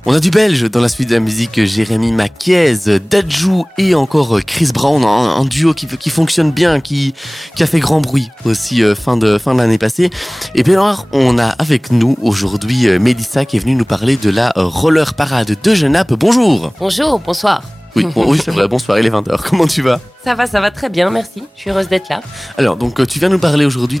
On a du belge dans la suite de la musique, Jérémy Maquiez, Dadju et encore euh, Chris Brown, un, un duo qui, qui fonctionne bien, qui, qui a fait grand bruit aussi euh, fin de, fin de l'année passée. Et puis alors, on a avec nous aujourd'hui euh, Mélissa qui est venue nous parler de la euh, roller parade de Genappe. Bonjour Bonjour, bonsoir. Oui, bon, oui c'est vrai, bonsoir, il est 20h. Comment tu vas? Ça va, ça va très bien, merci. Je suis heureuse d'être là. Alors, donc, euh, tu viens nous parler aujourd'hui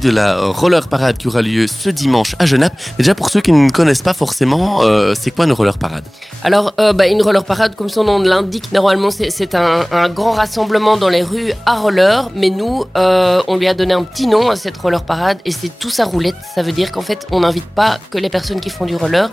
de la euh, roller parade qui aura lieu ce dimanche à Genappe. Déjà, pour ceux qui ne connaissent pas forcément, euh, c'est quoi une roller parade? Alors, euh, bah, une roller parade, comme son nom l'indique, normalement, c'est- un, un grand rassemblement dans les rues à roller. Mais nous, euh, on lui a donné un petit nom à cette roller parade et c'est tout sa roulette. Ça veut dire qu'en fait, on n'invite pas que les personnes qui font du roller,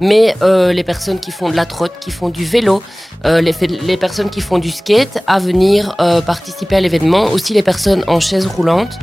mais les personnes qui font de la trotte, qui font du vélo, les, les personnes qui font du skate à venir participer à l'événement. Aussi les personnes en chaise roulante.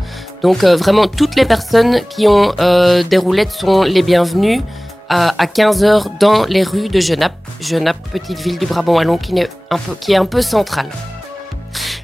Donc euh, vraiment, toutes les personnes qui ont euh, des roulettes sont les bienvenues à, à 15h dans les rues de Genappe. Genappe, petite ville du Brabant Wallon qui est un peu, qui est un peu centrale.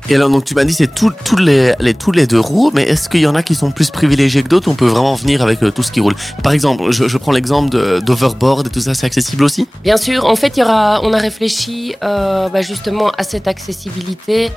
Et alors, donc, tu m'as dit c'est tout- tous les, les, tous les deux roues, mais est-ce qu'il y en a qui sont plus privilégiés que d'autres? On peut vraiment venir avec euh, tout ce qui roule. Par exemple, je, je prends l'exemple d'Overboard et tout ça, c'est accessible aussi? Bien sûr, en fait, il y aura, on a réfléchi euh, bah, justement à cette accessibilité.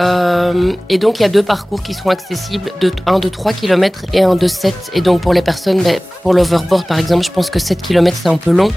Euh, et donc, il y a deux parcours qui seront accessibles, un de 3 km et un de 7. Et donc, pour les personnes, bah, pour l'overboard par exemple, je pense que 7 km c'est un peu long.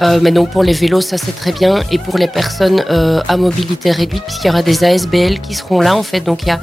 Euh, mais donc, pour les vélos, ça c'est très bien. Et pour les personnes euh, à mobilité réduite, puisqu'il y aura des ASBL qui seront là en fait. Donc, il y a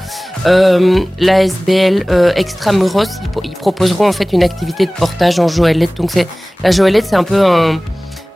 l'ASBL Extramuros, ils, ils proposeront en fait une activité de portage en joëlette. Donc, la joëlette, c'est un peu un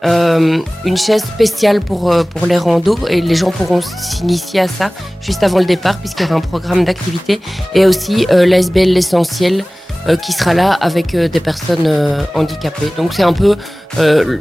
euh, une chaise spéciale pour, euh, pour les randos et les gens pourront s'initier à ça juste avant le départ puisqu'il y aura un programme d'activité et aussi euh, l'ASBL L'Essentiel euh, qui sera là avec euh, des personnes euh, handicapées. Donc c'est un peu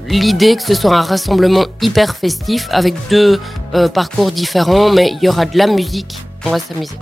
l'idée que ce soit un rassemblement hyper festif avec deux parcours différents mais il y aura de la musique, on va s'amuser.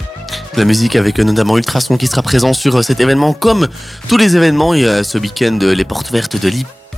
De la musique avec notamment Ultrason qui sera présent sur cet événement. Comme tous les événements, il y a ce week-end les portes ouvertes de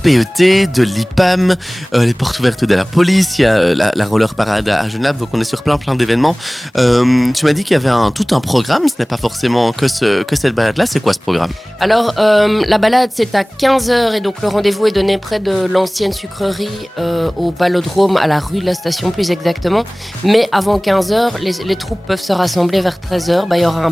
l'IPET, de l'IPAM, euh, les portes ouvertes de la police, il y a euh, la, roller parade à Genappe, donc on est sur plein plein d'événements. Euh, tu m'as dit qu'il y avait un, tout un programme, ce n'est pas forcément que, ce, que cette balade-là, c'est quoi ce programme? Alors, la balade, c'est à 15h et donc le rendez-vous est donné près de l'ancienne sucrerie au Ballodrome, à la rue de la station plus exactement. Mais avant 15h, les, les troupes peuvent se rassembler vers 13h. Bah, il y aura un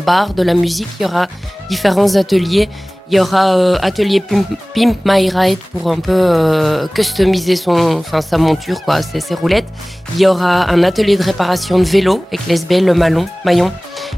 bar, de la musique, il y aura différents ateliers. Il y aura euh, atelier Pimp, My Ride pour un peu euh, customiser son, enfin, sa monture, ses, roulettes. Il y aura un atelier de réparation de vélo avec l'SBL, le Malon, Maillon.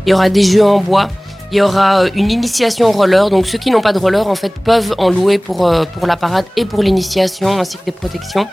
Il y aura des jeux en bois. Il y aura euh, une initiation au roller. Donc ceux qui n'ont pas de roller, en fait, peuvent en louer pour, euh, pour la parade et pour l'initiation, ainsi que des protections.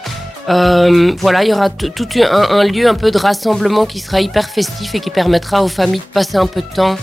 Euh, voilà, il y aura tout un, un lieu un peu de rassemblement qui sera hyper festif et qui permettra aux familles de passer un peu de temps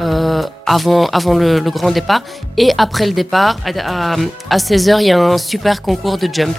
euh, avant, avant le, le grand départ. Et après le départ, à, à, 16h, il y a un super concours de jump.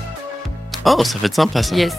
Oh, ça va être sympa ça. Yes.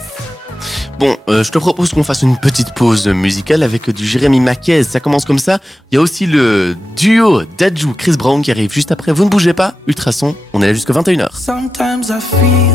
Bon, euh, je te propose qu'on fasse une petite pause musicale avec du Jérémy Maquez. Ça commence comme ça. Il y a aussi le duo Dajou Chris Brown qui arrive juste après. Vous ne bougez pas, Ultrason. On est là jusqu'à 21h.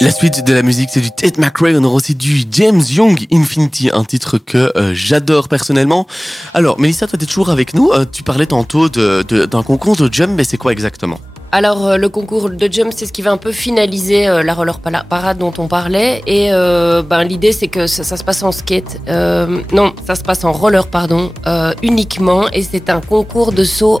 La suite de la musique, c'est du Tate McRae. On aura aussi du James Young Infinity, un titre que euh, j'adore personnellement. Alors, Mélissa, toi, t'es toujours avec nous. Euh, tu parlais tantôt de- de- d'un concours de jump, mais c'est quoi exactement? Alors, euh, le concours de jump, c'est ce qui va un peu finaliser euh, la roller parade dont on parlait. Et euh, ben, l'idée, c'est que ça, ça se passe en skate. Euh, non, ça se passe en roller, pardon, euh, uniquement. Et c'est un concours de saut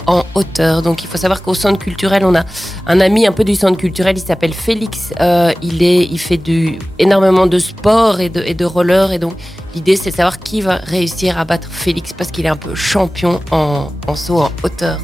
en hauteur. Donc, il faut savoir qu'au centre culturel, on a un ami un peu du centre culturel. Il s'appelle Félix. Euh, il, est, il fait du, énormément de sport et de, et de roller. Et donc, l'idée, c'est de savoir qui va réussir à battre Félix parce qu'il est un peu champion en, en saut en hauteur.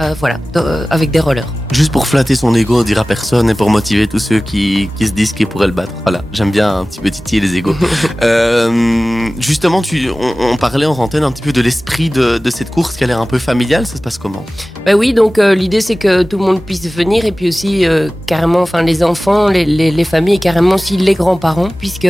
Euh, voilà, euh, avec des rollers. Juste pour flatter son ego, dire à personne et pour motiver tous ceux qui, qui se disent qu'ils pourraient le battre. Voilà, j'aime bien un petit peu titiller les égos. Euh, justement, tu, on, on parlait en antenne un petit peu de l'esprit de, de cette course qui a l'air un peu familiale. Ça se passe comment? Bah oui, donc l'idée c'est que tout le monde puisse venir et puis aussi carrément, enfin les enfants, les, les- les familles et carrément aussi les grands-parents, puisque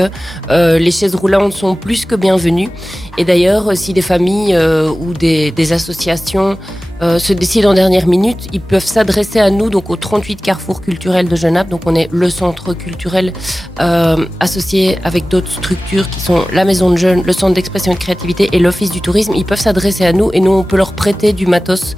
les chaises roulantes sont plus que bienvenues. Et d'ailleurs, euh, si des familles euh, ou des, associations euh, se décident en dernière minute, ils peuvent s'adresser à nous, donc au 38 Carrefour culturel de Genappe. Donc on est le centre culturel associé avec d'autres structures qui sont la Maison de Jeunes, le Centre d'expression et de créativité et l'Office du tourisme. Ils peuvent s'adresser à nous et nous on peut leur prêter du matos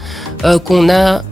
qu'on a,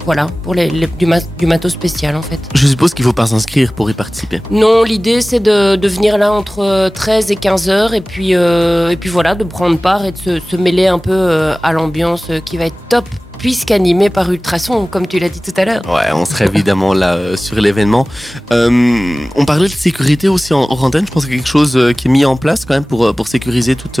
voilà, pour les, les- du, ma- du matos spécial en fait. Je suppose qu'il faut pas s'inscrire pour y participer. Non, l'idée c'est de, de venir là entre euh, 13 et 15 heures et puis, euh, et puis voilà, de prendre part et de se, se mêler un peu euh, à l'ambiance euh, qui va être top puisqu'animée par Ultrason, comme tu l'as dit tout à l'heure. Ouais, on serait évidemment là euh, sur l'événement. Euh, on parlait de sécurité aussi en, en antenne. Je pense a quelque chose euh, qui est mis en place quand même pour, pour sécuriser toute,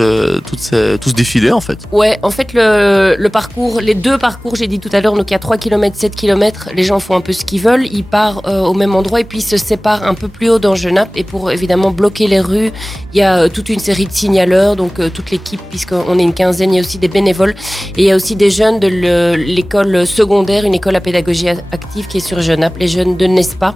toute ce- tout ce défilé en fait. Ouais, en fait, le, le parcours, les deux parcours, j'ai dit tout à l'heure, donc il y a 3 km, 7 km, les gens font un peu ce qu'ils veulent, ils partent au même endroit et puis ils se séparent un peu plus haut dans Genappe. Et pour évidemment bloquer les rues, il y a toute une série de signaleurs, donc toute l'équipe, puisqu'on est une quinzaine, il y a aussi des bénévoles et il y a aussi des jeunes de le- l'école secondaire, une école à pédagogie active qui est sur Genappe, les jeunes de NESPA,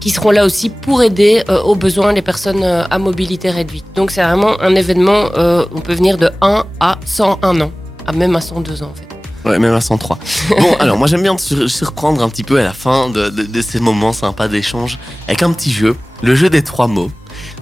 qui seront là aussi pour aider euh, aux besoins des personnes euh, à mobilité réduite. Donc c'est vraiment un événement, euh, on peut venir de 1 à 101 ans, à même à 102 ans en fait. Ouais, même à 103. Bon, alors moi j'aime bien te sur- surprendre un petit peu à la fin de, de- de ces moments sympas d'échange avec un petit jeu, le jeu des trois mots.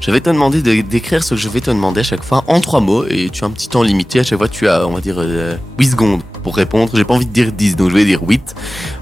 Je vais te demander de d'écrire ce que je vais te demander à chaque fois en trois mots et tu as un petit temps limité. À chaque fois, tu as, on va dire, euh, 8 secondes pour répondre. J'ai pas envie de dire 10, donc je vais dire 8.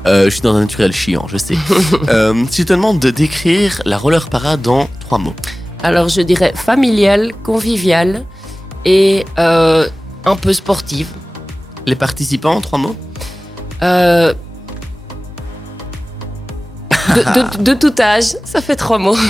Euh, je suis dans un naturel chiant, je sais. euh, si je te demande de décrire la roller parade en trois mots. Alors je dirais familiale, conviviale et euh, un peu sportive. Les participants en trois mots? Euh, de, de- de tout âge, ça fait trois mots.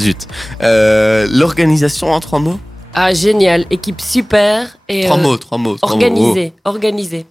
Zut. Euh, L'organisation en trois mots ah génial, équipe super et Trois euh, mots, trois mots. trois mots. organisée, organisée.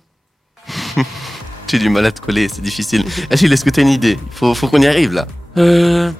J'ai du mal à te coller, c'est difficile. Achille, est-ce que tu as une idée? Il faut, faut qu'on y arrive là. Euh,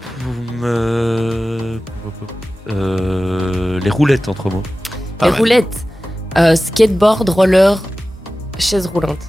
me- euh, les roulettes en trois mots. Pas Les mal. roulettes, euh, skateboard, roller, chaise roulante.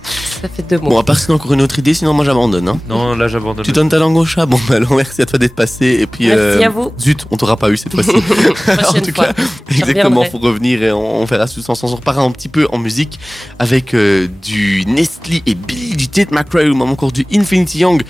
Ça fait deux mots. Bon, à part si t'as encore une autre idée, sinon moi j'abandonne. Hein. Non, là j'abandonne. Tu donnes ta langue au chat Bon, bah alors merci à toi d'être passé. Et puis, Merci euh, à vous. zut, on t'aura pas eu cette fois-ci. en tout fois. cas, exactement, faut revenir et on, on verra tous ensemble. On repart un petit peu en musique avec euh, du Nestlé et Billy, du Tate McRae, ou même encore du Infinity Young.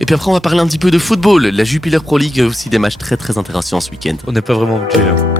Et puis après, on va parler un petit peu de football. La Jupiler Pro League, a aussi des matchs très très intéressants ce week-end. On n'est pas vraiment obligé. hein.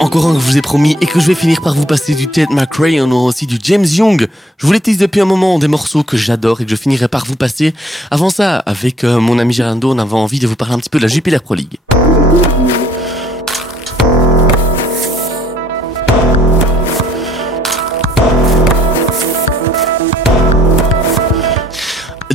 Encore un que je vous ai promis et que je vais finir par vous passer du Ted McRae, on aura aussi du James Young. Je vous les depuis un moment, des morceaux que j'adore et que je finirai par vous passer. Avant ça, avec euh, mon ami Gerando, on avait envie de vous parler un petit peu de la Jupiler Pro League.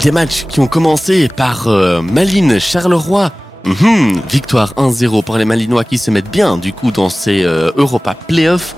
Des matchs qui ont commencé par euh, Malines Charleroi Mhm, victoire 1-0 pour les Malinois qui se mettent bien du coup dans ces euh, Europa Playoffs.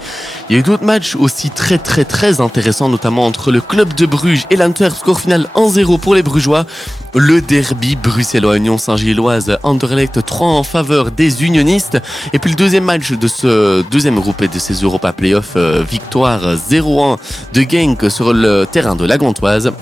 Il y a eu d'autres matchs aussi très très très intéressants, notamment entre le club de Bruges et l'Inter. Score final 1-0 pour les Brugeois. Le derby bruxellois Union Saint-Gilloise Anderlecht 3 en faveur des unionistes. Et puis le deuxième match de ce deuxième groupe de ces Europa Playoffs, euh, victoire 0-1 de Genk sur le terrain de la Gantoise.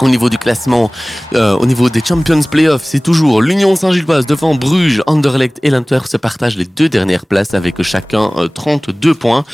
Au niveau du classement, euh, au niveau des Champions Playoffs, c'est toujours l'Union Saint-Gilloise devant Bruges, Anderlecht et l'Inter se partagent les deux dernières places avec chacun euh, 32 points.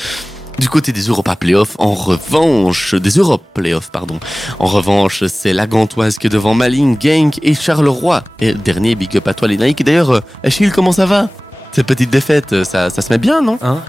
Du côté des Europa Playoffs, en revanche, des Europe Playoffs, pardon. En revanche, c'est la Gantoise qui est devant Malines, Genk et Charleroi. Et dernier, big up à toi. D'ailleurs, euh, Achille, comment ça va? Cette petite défaite, euh, ça, ça se met bien, non? Hein?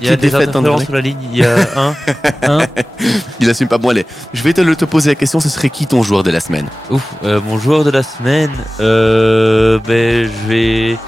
La Il y a des interférences sur la ligne. Il y a un. un. Il assume pas bon, allez. Je vais te, le, te poser la question, ce serait qui ton joueur de la semaine? Ouf, euh, mon joueur de la semaine, euh, ben je vais.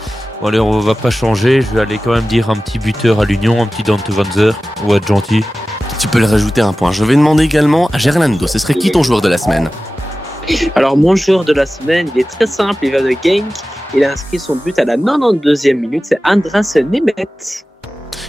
Bon, allez, on va pas changer. Je vais aller quand même dire un petit buteur à l'Union, un petit Dante Vanzer. On va être gentil. Tu peux le rajouter un point. Je vais demander également à Gerlando, ce serait qui ton joueur de la semaine? Alors, mon joueur de la semaine, il est très simple. Il va de Genk. Il a inscrit son but à la 92e minute. C'est Andras Nemet.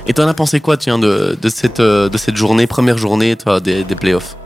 Et t'en as pensé quoi, tiens, de, de, cette, euh, de cette journée, première journée, toi, des, des playoffs?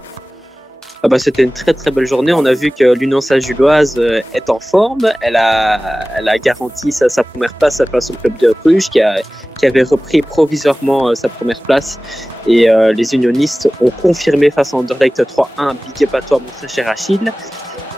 Ah bah, C'était une très très belle journée. On a vu que l'Union Saint-Gilloise euh, est en forme. Elle a, elle a garanti sa, sa première place face au club de Bruges qui, a, qui avait repris provisoirement euh, sa première place. Et les unionistes ont confirmé face à Anderlecht 3-1. Big up à toi, mon très cher Achille.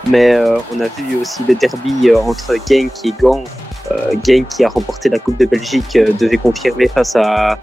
Mais on a vu aussi le derby entre Genk et Gand. Euh, Genk qui a remporté la Coupe de Belgique euh, devait confirmer face à.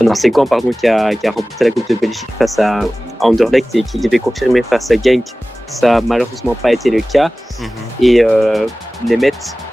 Non, c'est Gand pardon, qui a, qui a remporté la Coupe de Belgique face à Anderlecht et qui devait confirmer face à Genk. Ça n'a malheureusement pas été le cas. Et euh, Nemet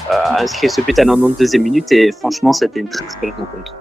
a inscrit ce but à la 92e minute et franchement, c'était une très très belle rencontre.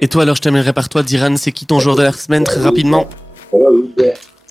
Et toi, alors, je terminerai par toi, Diran, c'est qui ton joueur de la semaine, très rapidement?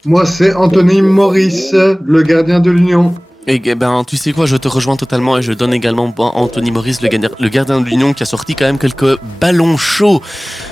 Moi, c'est Anthony Maurice, le gardien de l'Union. Et eh ben, tu sais quoi, je te rejoins totalement et je donne également Anthony Maurice, le gardien, le gardien de l'Union, qui a sorti quand même quelques ballons chauds.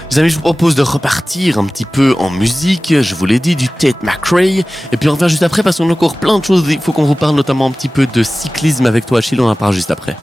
Les amis, je vous propose de repartir un petit peu en musique. Je vous l'ai dit, du Tate McRae. Et puis on revient juste après parce qu'on a encore plein de choses. Il faut qu'on vous parle notamment un petit peu de cyclisme avec toi, Achille. On en parle juste après.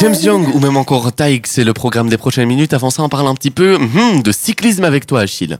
James Young ou même encore Tyke, c'est le programme des prochaines minutes. Avant ça, on parle un petit peu hum, de cyclisme avec toi, Achille.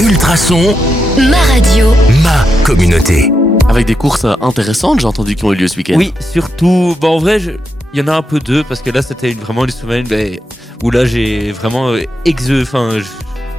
Ultrason, Ma radio. ma communauté. Avec des courses intéressantes, j'ai entendu, qui ont eu lieu ce week-end. Oui, surtout. Bah, en vrai, je- il y en a un peu deux parce que là, c'était une- vraiment une semaine ben, où là, j'ai vraiment euh, exe, enfin, je-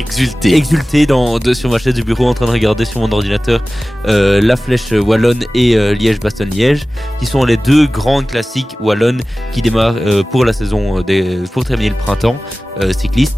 Exulté. exulté dans, de- sur ma chaise de bureau en train de regarder sur mon ordinateur euh, la flèche wallonne et euh, Liège-Bastogne-Liège, qui sont les deux grandes classiques wallonnes qui démarrent euh, pour la saison des, pour terminer le printemps euh, cycliste.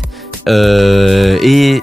Euh, et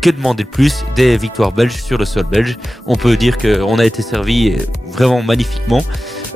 que demander de plus des victoires belges sur le sol belge On peut dire qu'on a été servi vraiment magnifiquement.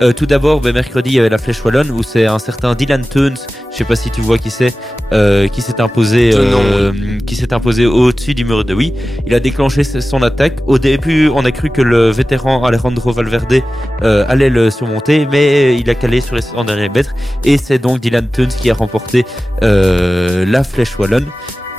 Euh, tout d'abord, ben, mercredi, il y avait la flèche wallonne où c'est un certain Dylan Teuns, je sais pas si tu vois qui c'est, euh, qui s'est imposé, euh, qui s'est imposé au-dessus du mur de oui. Il a déclenché son attaque. Au début, on a cru que le vétéran Alejandro Valverde allait le surmonter, mais il a calé sur les 100 derniers mètres. Et c'est donc Dylan Teuns qui a remporté la flèche wallonne.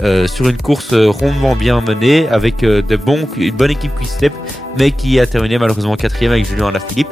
Euh, sur une course euh, rondement bien menée avec euh, de bons, une bonne équipe qui step mais qui a terminé malheureusement quatrième avec Julien Alaphilippe.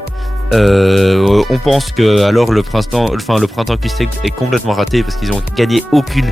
On pense que alors le printemps, enfin le printemps Quick est complètement raté parce qu'ils ont gagné aucune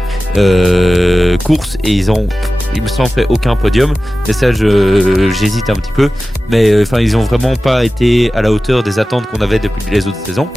course et ils ont, il me semble, fait aucun podium. Mais ça, j'hésite un petit peu. Mais enfin, ils ont vraiment pas été à la hauteur des attentes qu'on avait depuis les autres saisons.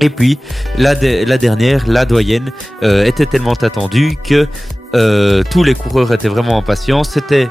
Et puis la, la dernière, la doyenne, était tellement attendue que euh, tous les coureurs étaient vraiment impatients. C'était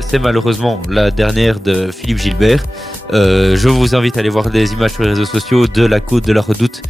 c'est malheureusement la dernière de Philippe Gilbert. Euh, je vous invite à aller voir des images sur les réseaux sociaux de la côte de la Redoute.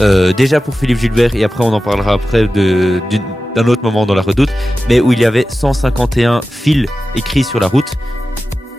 Euh, déjà pour Philippe Gilbert et après on en parlera après d'un autre moment dans la Redoute, mais où il y avait 151 fils écrits sur la route.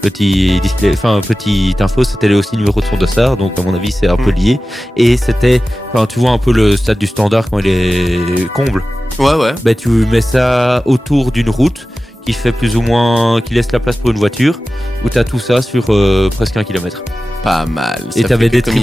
Petit display, enfin petite info, c'était aussi le numéro de son dossard, donc à mon avis c'est un peu lié. Et c'était, enfin tu vois un peu le stade du standard quand il est comble. Ouais, ouais. Ben, tu mets ça autour d'une route qui fait plus ou moins, qui laisse la place pour une voiture, où tu as tout ça sur euh, presque un kilomètre. Pas mal. Et t'avais des personnes.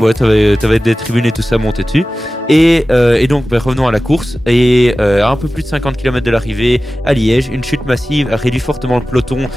Ouais, t'avais, t'avais des tribunes et tout ça monté dessus. Et, euh, et donc, ben, revenons à la course. Et euh, à un peu plus de 50 km de l'arrivée à Liège, une chute massive a réduit fortement le peloton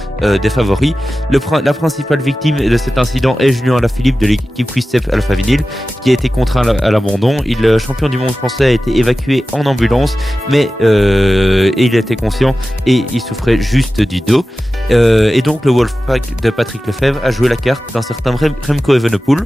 des favoris. Le, la principale victime de cet incident est Julien Alaphilippe de l'équipe Quick-Step Alpha Vinyl, qui a été contraint à la- à l'abandon. Il, le champion du monde français a été évacué en ambulance, mais et il était conscient et il souffrait juste du dos. Euh, et donc le Wolfpack de Patrick Lefebvre a joué la carte d'un certain Rem- Remco Evenepoel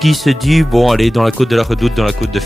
qui se dit bon allez dans la côte de la redoute dans la côte de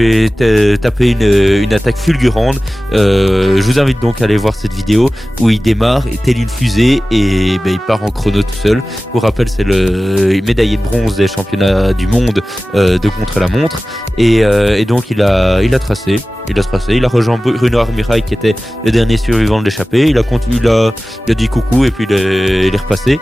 vais te- taper une, une attaque fulgurante. Euh, je vous invite donc à aller voir cette vidéo où il démarre tel une fusée et ben, il part en chrono tout seul. Pour rappel c'est le médaillé de bronze des championnats du monde euh, de contre-la-montre. Et, et donc il a, il a tracé il a tracé il a rejoint Bruno Armirail qui était le dernier survivant de l'échappée. Il a, continu- il a, dit coucou et puis il est, repassé.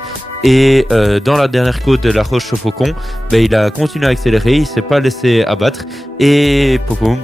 Et euh, dans la dernière côte de la Roche au Faucon, ben, il a continué à accélérer, il s'est pas laissé abattre. Et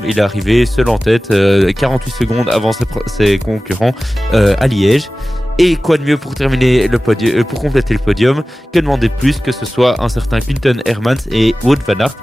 il est arrivé seul en tête, euh, 48 secondes avant ses concurrents euh, à Liège. Et quoi de mieux pour terminer le podium, euh, pour compléter le podium, que demander de plus que ce soit un certain Quinton Hermans et Wout van Aert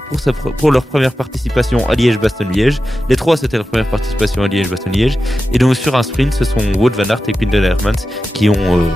pour, leur première participation à Liège-Bastogne-Liège. Les trois c'était leur première participation à Liège-Bastogne-Liège. Et donc sur un sprint, ce sont Wout van Aert et Quinton Hermans qui ont euh,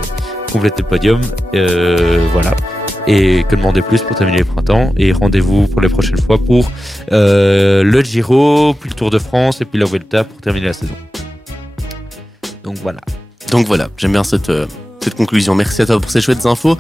complété le podium. Euh, voilà. Et que demander plus pour terminer le printemps. Et rendez-vous pour les prochaines fois pour le Giro, puis le Tour de France et puis la Vuelta pour terminer la saison. Donc voilà. Donc voilà, j'aime bien cette, euh, cette conclusion. Merci à toi pour ces chouettes infos.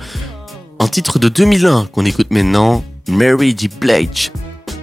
Un titre de 2001 qu'on écoute maintenant, Mary J. Blige.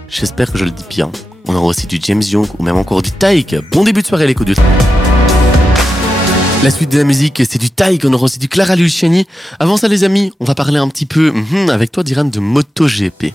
J'espère que je le dis bien. On aura aussi du James Young ou même encore du Taïk. Bon début de soirée à l'écoute du La suite de la musique, c'est du Taïk, on aura aussi du Clara Luciani. Avant ça les amis, on va parler un petit peu mhm, avec toi Diran de MotoGP.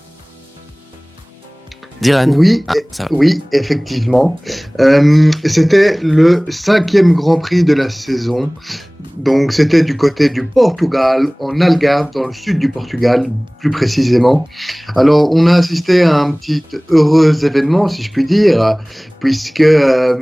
Diran Oui, Ah, ça oui, effectivement. Euh, c'était le cinquième Grand Prix de la saison. Donc, c'était du côté du Portugal, en Algarve, dans le sud du Portugal, plus précisément. Alors, on a assisté à un petit heureux événement, si je puis dire, puisque euh,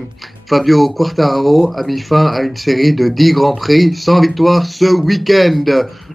Fabio Quartararo a mis fin à une série de 10 Grands Prix sans victoire ce week-end.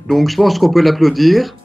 Donc, je pense qu'on peut l'applaudir.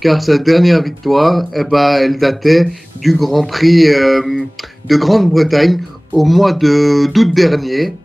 Car sa dernière victoire, eh ben, elle datait du Grand Prix euh, de Grande-Bretagne au mois d'août dernier.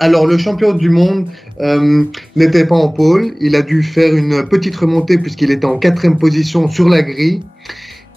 Alors le champion du monde euh, n'était pas en pôle, il a dû faire une petite remontée puisqu'il était en quatrième position sur la grille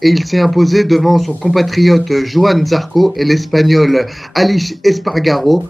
et il s'est imposé devant son compatriote Joan Zarco et l'espagnol Alice Espargaro.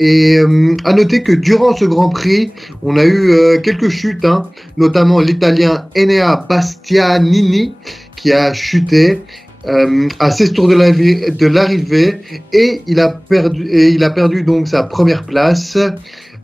Et euh, à noter que durant ce Grand Prix, on a eu euh, quelques chutes, hein, notamment l'italien Enea Bastianini qui a chuté euh, à 16 tours de l'arri- de l'arrivée et il a perdu et il a perdu donc sa première place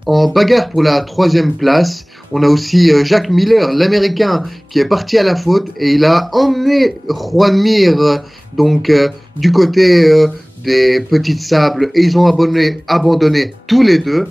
en bagarre pour la troisième place. On a aussi euh, Jacques Miller, l'Américain, qui est parti à la faute et il a emmené Juan Mir donc euh, du côté euh, des petites sables et ils ont abandonné tous les deux.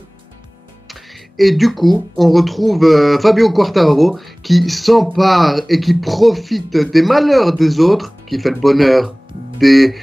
Et du coup, on retrouve euh, Fabio Quartararo qui s'empare et qui profite des malheurs des autres, qui fait le bonheur des,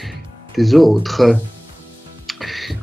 autres.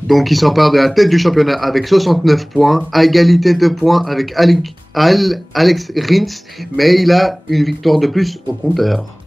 Donc, il s'empare de la tête du championnat avec 69 points, à égalité de points avec Alex Rins, mais il a une victoire de plus au compteur.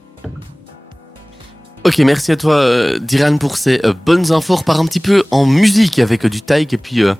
Ok, merci à toi, euh, Diran, pour ces euh, bonnes infos. On repart un petit peu en musique avec euh, du taïk et puis, euh,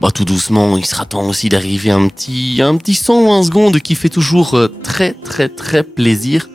bah, tout doucement, il sera temps aussi d'arriver un petit, un petit son, un seconde qui fait toujours très, très, très plaisir.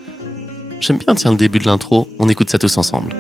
J'aime bien, tiens, le début de l'intro. On écoute ça tous ensemble.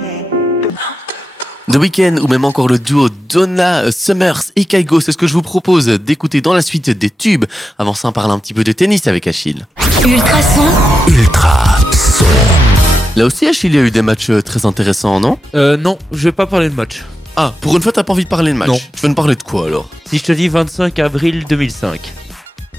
The Weeknd ou même encore le duo Donna Summers et Kaigo, c'est ce que je vous propose d'écouter dans la suite des tubes. Avant ça, on parle un petit peu de tennis avec Achille. Ultrason, Ultra son. Là aussi, Achille, il y a eu des matchs euh, très intéressants, non? Euh, non, je vais pas parler de match. Ah, pour une fois, t'as pas envie de parler de match Non. Tu veux me parler de quoi alors? Si je te dis 25 avril 2005,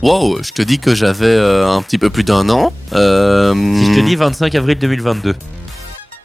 Wow, je te dis que j'avais euh, un petit peu plus d'un an. Euh, si je te dis 25 avril 2022,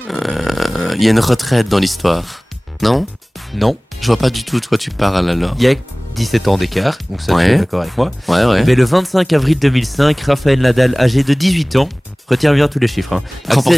euh, Il y a une retraite dans l'histoire. Non? Non, Je vois pas du tout de quoi tu parles alors. il y a 17 ans d'écart, donc ça tu Ouais. es d'accord avec moi. Ouais, ouais. Mais le 25 avril 2005, Raphaël Nadal, âgé de 18 ans, retiens bien tous les chiffres, hein,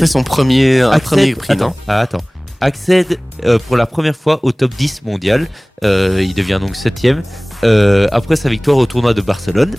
son premier, un accède- premier prix, attends, non ah, attends. accède euh, pour la première fois au top 10 mondial. Euh, il devient donc septième euh, après sa victoire au tournoi de Barcelone.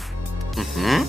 Mhm.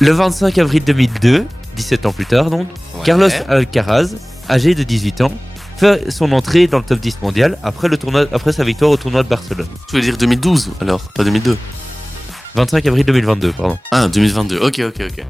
Le 25 avril 2002, 17 ans plus tard donc, Ouais. Carlos Alcaraz, âgé de 18 ans, fait son entrée dans le top 10 mondial après, le tournoi, après sa victoire au tournoi de Barcelone. Tu veux dire 2012 alors, pas 2002 25 avril 2022, pardon. Ah, 2022. Ok, ok, ok.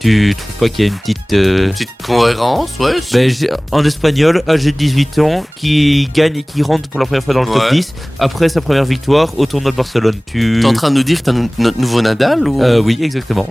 Tu trouves pas qu'il y a une petite... euh, Petite cohérence, ouais. Ben, j'ai- en espagnol, âgé de 18 ans, qui gagne et qui rentre pour la première fois dans le top Ouais. 10 après sa première victoire au tournoi de Barcelone. Tu... T'es en train de nous dire que t'as no- notre nouveau Nadal ou? Euh, oui, exactement.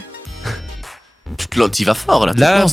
Tu vas fort là Là, hein.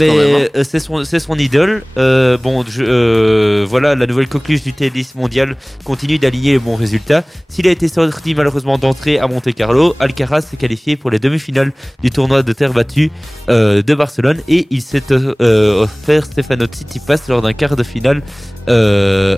euh, c'est son, c'est son idole. Euh, bon, je- euh, voilà, la nouvelle coqueluche du tennis mondial continue d'aligner les bons résultats. S'il a été sorti malheureusement d'entrée à Monte Carlo, Alcaraz s'est qualifié pour les demi-finales du tournoi de terre battue euh, de Barcelone et il s'est offert Stefano Tsitsipas lors d'un quart de finale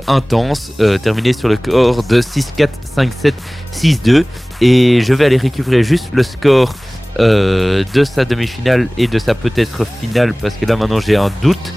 intense, terminé sur le score de 6-4, 5-7, 6-2. Et je vais aller récupérer juste le score euh, de sa demi-finale et de sa peut-être finale parce que là maintenant j'ai un doute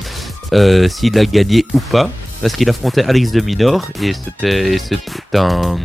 euh, s'il a gagné ou pas parce qu'il affrontait Alex de Minor et c'était un,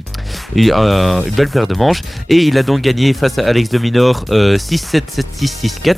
un- une belle paire de manches. Et il a donc gagné face à Alex de Minor euh, 6-7, 7-6, 6-4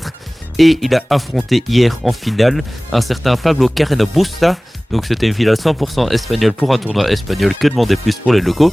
et il a affronté hier en finale un certain Pablo Carreno Busta donc c'était une finale 100% espagnole pour un tournoi espagnol que demander plus pour les locaux?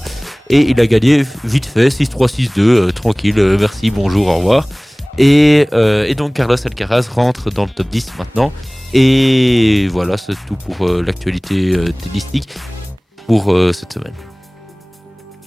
Et il a gagné vite fait 6-3, 6-2 euh, tranquille euh, merci bonjour au revoir et, euh, et donc Carlos Alcaraz rentre dans le top 10 maintenant. Et voilà, c'est tout pour l'actualité tennistique pour cette semaine.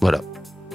Voilà.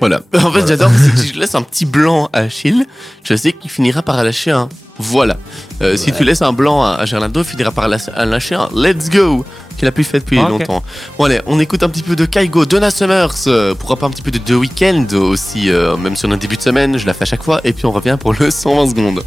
Voilà. En fait, j'adore, c'est que si je laisse un petit blanc à Achille, je sais qu'il finira par lâcher un voilà. Euh, Si tu laisses un blanc à Gerlando, il finira par lâcher un let's go qu'il a pu faire depuis Ah, longtemps. Bon, allez, on écoute un petit peu de Kaigo, Donna Summers, euh, pourquoi pas un petit peu de The Weeknd aussi, euh, même sur notre début de semaine, je la fais à chaque fois, et puis on revient pour le 120 secondes.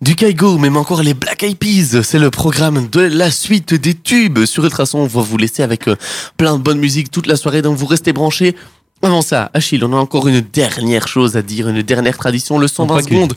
Du Kaigo, même encore les Black Eyed Peas, c'est le programme de la suite des tubes sur Ultrason. On va vous laisser avec euh, plein de bonne musique toute la soirée, donc vous restez branchés. Avant ça, Achille, on a encore une dernière chose à dire, une dernière tradition, le 120 pas qu'une. secondes.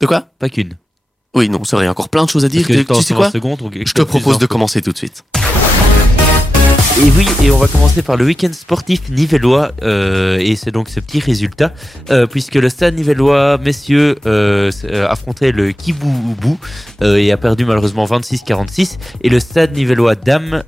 De quoi? Pas qu'une. Oui, non, c'est vrai, il y a encore plein de choses à dire. Tu sais 120 quoi Je te propose de commencer tout de suite. Et oui, et on va commencer par le week-end sportif nivellois, euh, et c'est donc ce petit résultat, euh, puisque le stade nivellois, messieurs, euh, euh, affrontait le Kiboubou et a perdu malheureusement 26-46, et le stade nivellois dames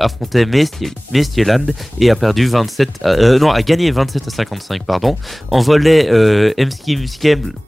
affrontait Mesti- Mestieland et a perdu 27, euh, non, a gagné 27 à 55, pardon. En volet, euh,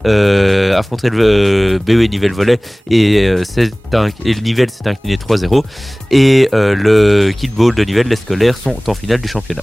euh, affrontait le BE Nivelle volet et, c'est un- et le Nivelle s'est incliné 3-0 et le Kidball de Les scolaires, sont en finale du championnat.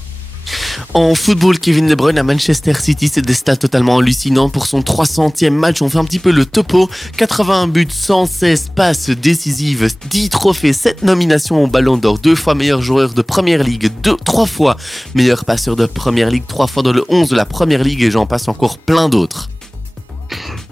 En football, Kevin De Bruyne à Manchester City, c'est des stats totalement hallucinantes pour son 300e match. On fait un petit peu le topo. 81 buts, 116 passes décisives, 10 trophées, 7 nominations au Ballon d'Or, deux fois meilleur joueur de Première Ligue, deux, trois fois meilleur passeur de Première Ligue, trois fois dans le 11 de la Première Ligue et j'en passe encore plein d'autres.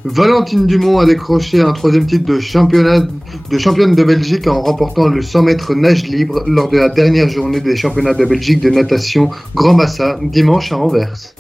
Valentine Dumont a décroché un troisième titre de, championne de Belgique en remportant le 100 mètres nage libre lors de la dernière journée des championnats de Belgique de natation Grand Massa dimanche à Anvers.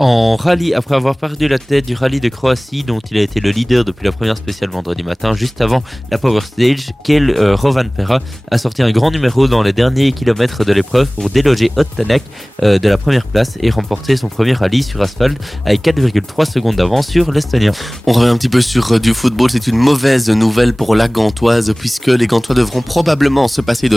En rallye, après avoir perdu la tête du rallye de Croatie, dont il a été le leader depuis la première spéciale vendredi matin, juste avant la Power Stage, Kel euh, Rovanperä a sorti un grand numéro dans les derniers kilomètres de l'épreuve pour déloger Ottanek euh, de la première place et remporter son premier rallye sur asphalte avec 4,3 secondes d'avance sur l'Estonien. On revient un petit peu sur euh, du football. C'est une mauvaise nouvelle pour la Gantoise puisque les Gantois devront probablement se passer de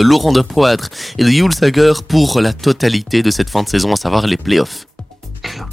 Laurent de Poitre et de Jules Sager pour la totalité de cette fin de saison, à savoir les playoffs.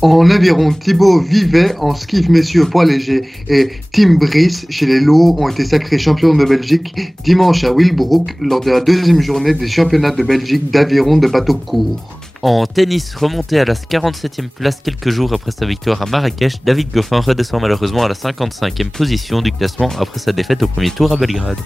En aviron, Thibaut Vivet en skiff messieurs poids léger et Tim Brice chez les lots ont été sacrés champions de Belgique dimanche à Willbrook lors de la deuxième journée des championnats de Belgique d'aviron de bateau court. En tennis, remonté à la 47e place quelques jours après sa victoire à Marrakech, David Goffin redescend malheureusement à la 55e position du classement après sa défaite au premier tour à Belgrade.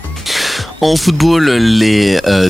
En football, les euh,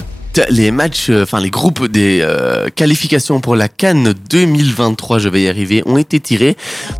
les matchs, euh, enfin les groupes des euh, qualifications pour la Cannes 2023, je vais y arriver, ont été tirés.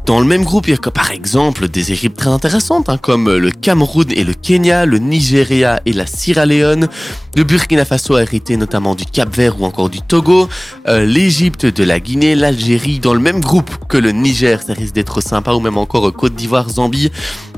Dans le même groupe, il y a par exemple des équipes très intéressantes, hein, comme le Cameroun et le Kenya, le Nigeria et la Sierra Leone. Le Burkina Faso a hérité notamment du Cap Vert ou encore du Togo. Euh, L'Égypte, de la Guinée, l'Algérie, dans le même groupe que le Niger, ça risque d'être sympa, ou même encore euh, Côte d'Ivoire, Zambie.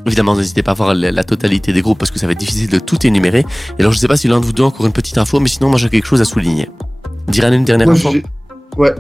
Évidemment, n'hésitez pas à voir la, la totalité des groupes parce que ça va être difficile de tout énumérer. Et alors, je sais pas si l'un de vous deux a encore une petite info, mais sinon, moi j'ai quelque chose à souligner. Diran une dernière Moi, info Ouais.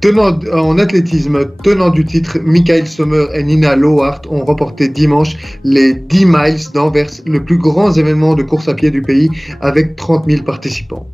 Tenant, en athlétisme, tenant du titre, Michael Sommer et Nina Lohart ont remporté dimanche les 10 miles d'Anvers, le plus grand événement de course à pied du pays, avec 30 000 participants.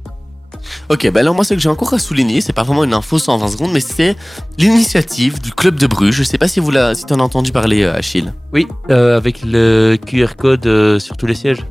Ok, bah alors moi ce que j'ai encore à souligner, c'est pas vraiment une info 120 secondes, mais c'est l'initiative du club de Bruges. Je sais pas si vous la, si t'en as entendu parler, euh, Achille. Oui, euh, avec le QR code euh, sur tous les sièges.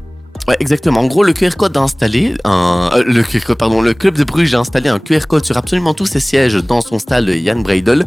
Ouais, exactement. En gros, le QR code a installé un, euh, le QR code, pardon, le club de Bruges a installé un QR code sur absolument tous ses sièges dans son stade Jan Breidel.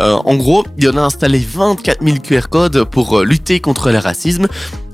Euh, en gros, il y en a installé 24 000 QR codes pour lutter contre le racisme.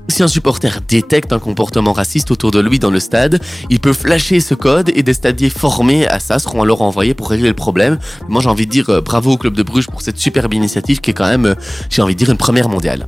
Si un supporter détecte un comportement raciste autour de lui dans le stade, il peut flasher ce code et des stadiers formés à ça seront alors envoyés pour régler le problème. Moi, j'ai envie de dire euh, bravo au club de Bruges pour cette superbe initiative qui est quand même, euh, j'ai envie de dire, une première mondiale.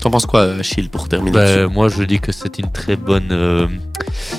T'en penses quoi, Achille, pour terminer Bah, moi, je dis que c'est une très bonne, euh,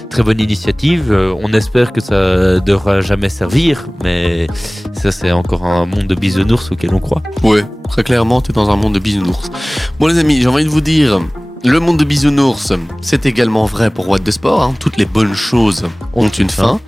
très bonne initiative. Euh, on espère que ça ne devra jamais servir, mais ça, c'est encore un monde de bisounours auquel on croit. Ouais, très clairement, t'es dans un monde de bisounours. Bon les amis, j'ai envie de vous dire, le monde de bisounours, c'est également vrai pour What de Sport. hein. Toutes les bonnes choses ont une fin.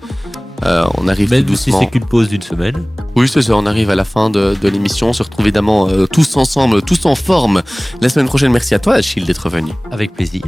Euh, on arrive Même tout si doucement. c'est qu'une pause d'une semaine. Oui, c'est ça, on arrive à la fin de, de l'émission. On se retrouve évidemment euh, tous ensemble, tous en forme. La semaine prochaine, merci à toi, Achille, d'être venu. Avec plaisir.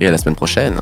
Et à la semaine prochaine.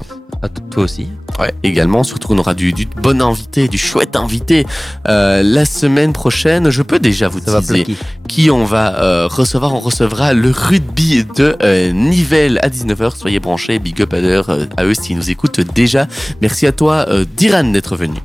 À toi aussi. Ouais, également, surtout on aura du, du bon invité, du chouette invité. Euh, la semaine prochaine, je peux déjà vous Ça teaser qui on va recevoir. On recevra le rugby de Nivelles à 19h. Soyez branchés, big up à, à eux s'ils nous écoutent déjà. Merci à toi, Diran, d'être venu.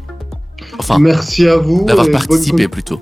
Enfin, Merci à vous. d'avoir participé plutôt.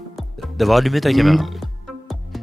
D'avoir allumé ta caméra.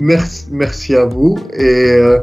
Merci, merci à vous et euh,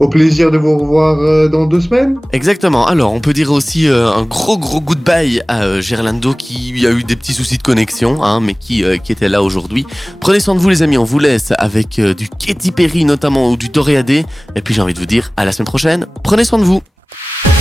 au plaisir de vous revoir euh, dans deux semaines. Exactement. Alors, on peut dire aussi euh, un gros gros goodbye à euh, Gerlando qui a eu des petits soucis de connexion, hein, mais qui, euh, qui était là aujourd'hui. Prenez soin de vous les amis, on vous laisse avec euh, du Katy Perry notamment ou du Toréadé. Et puis j'ai envie de vous dire à la semaine prochaine. Prenez soin de vous.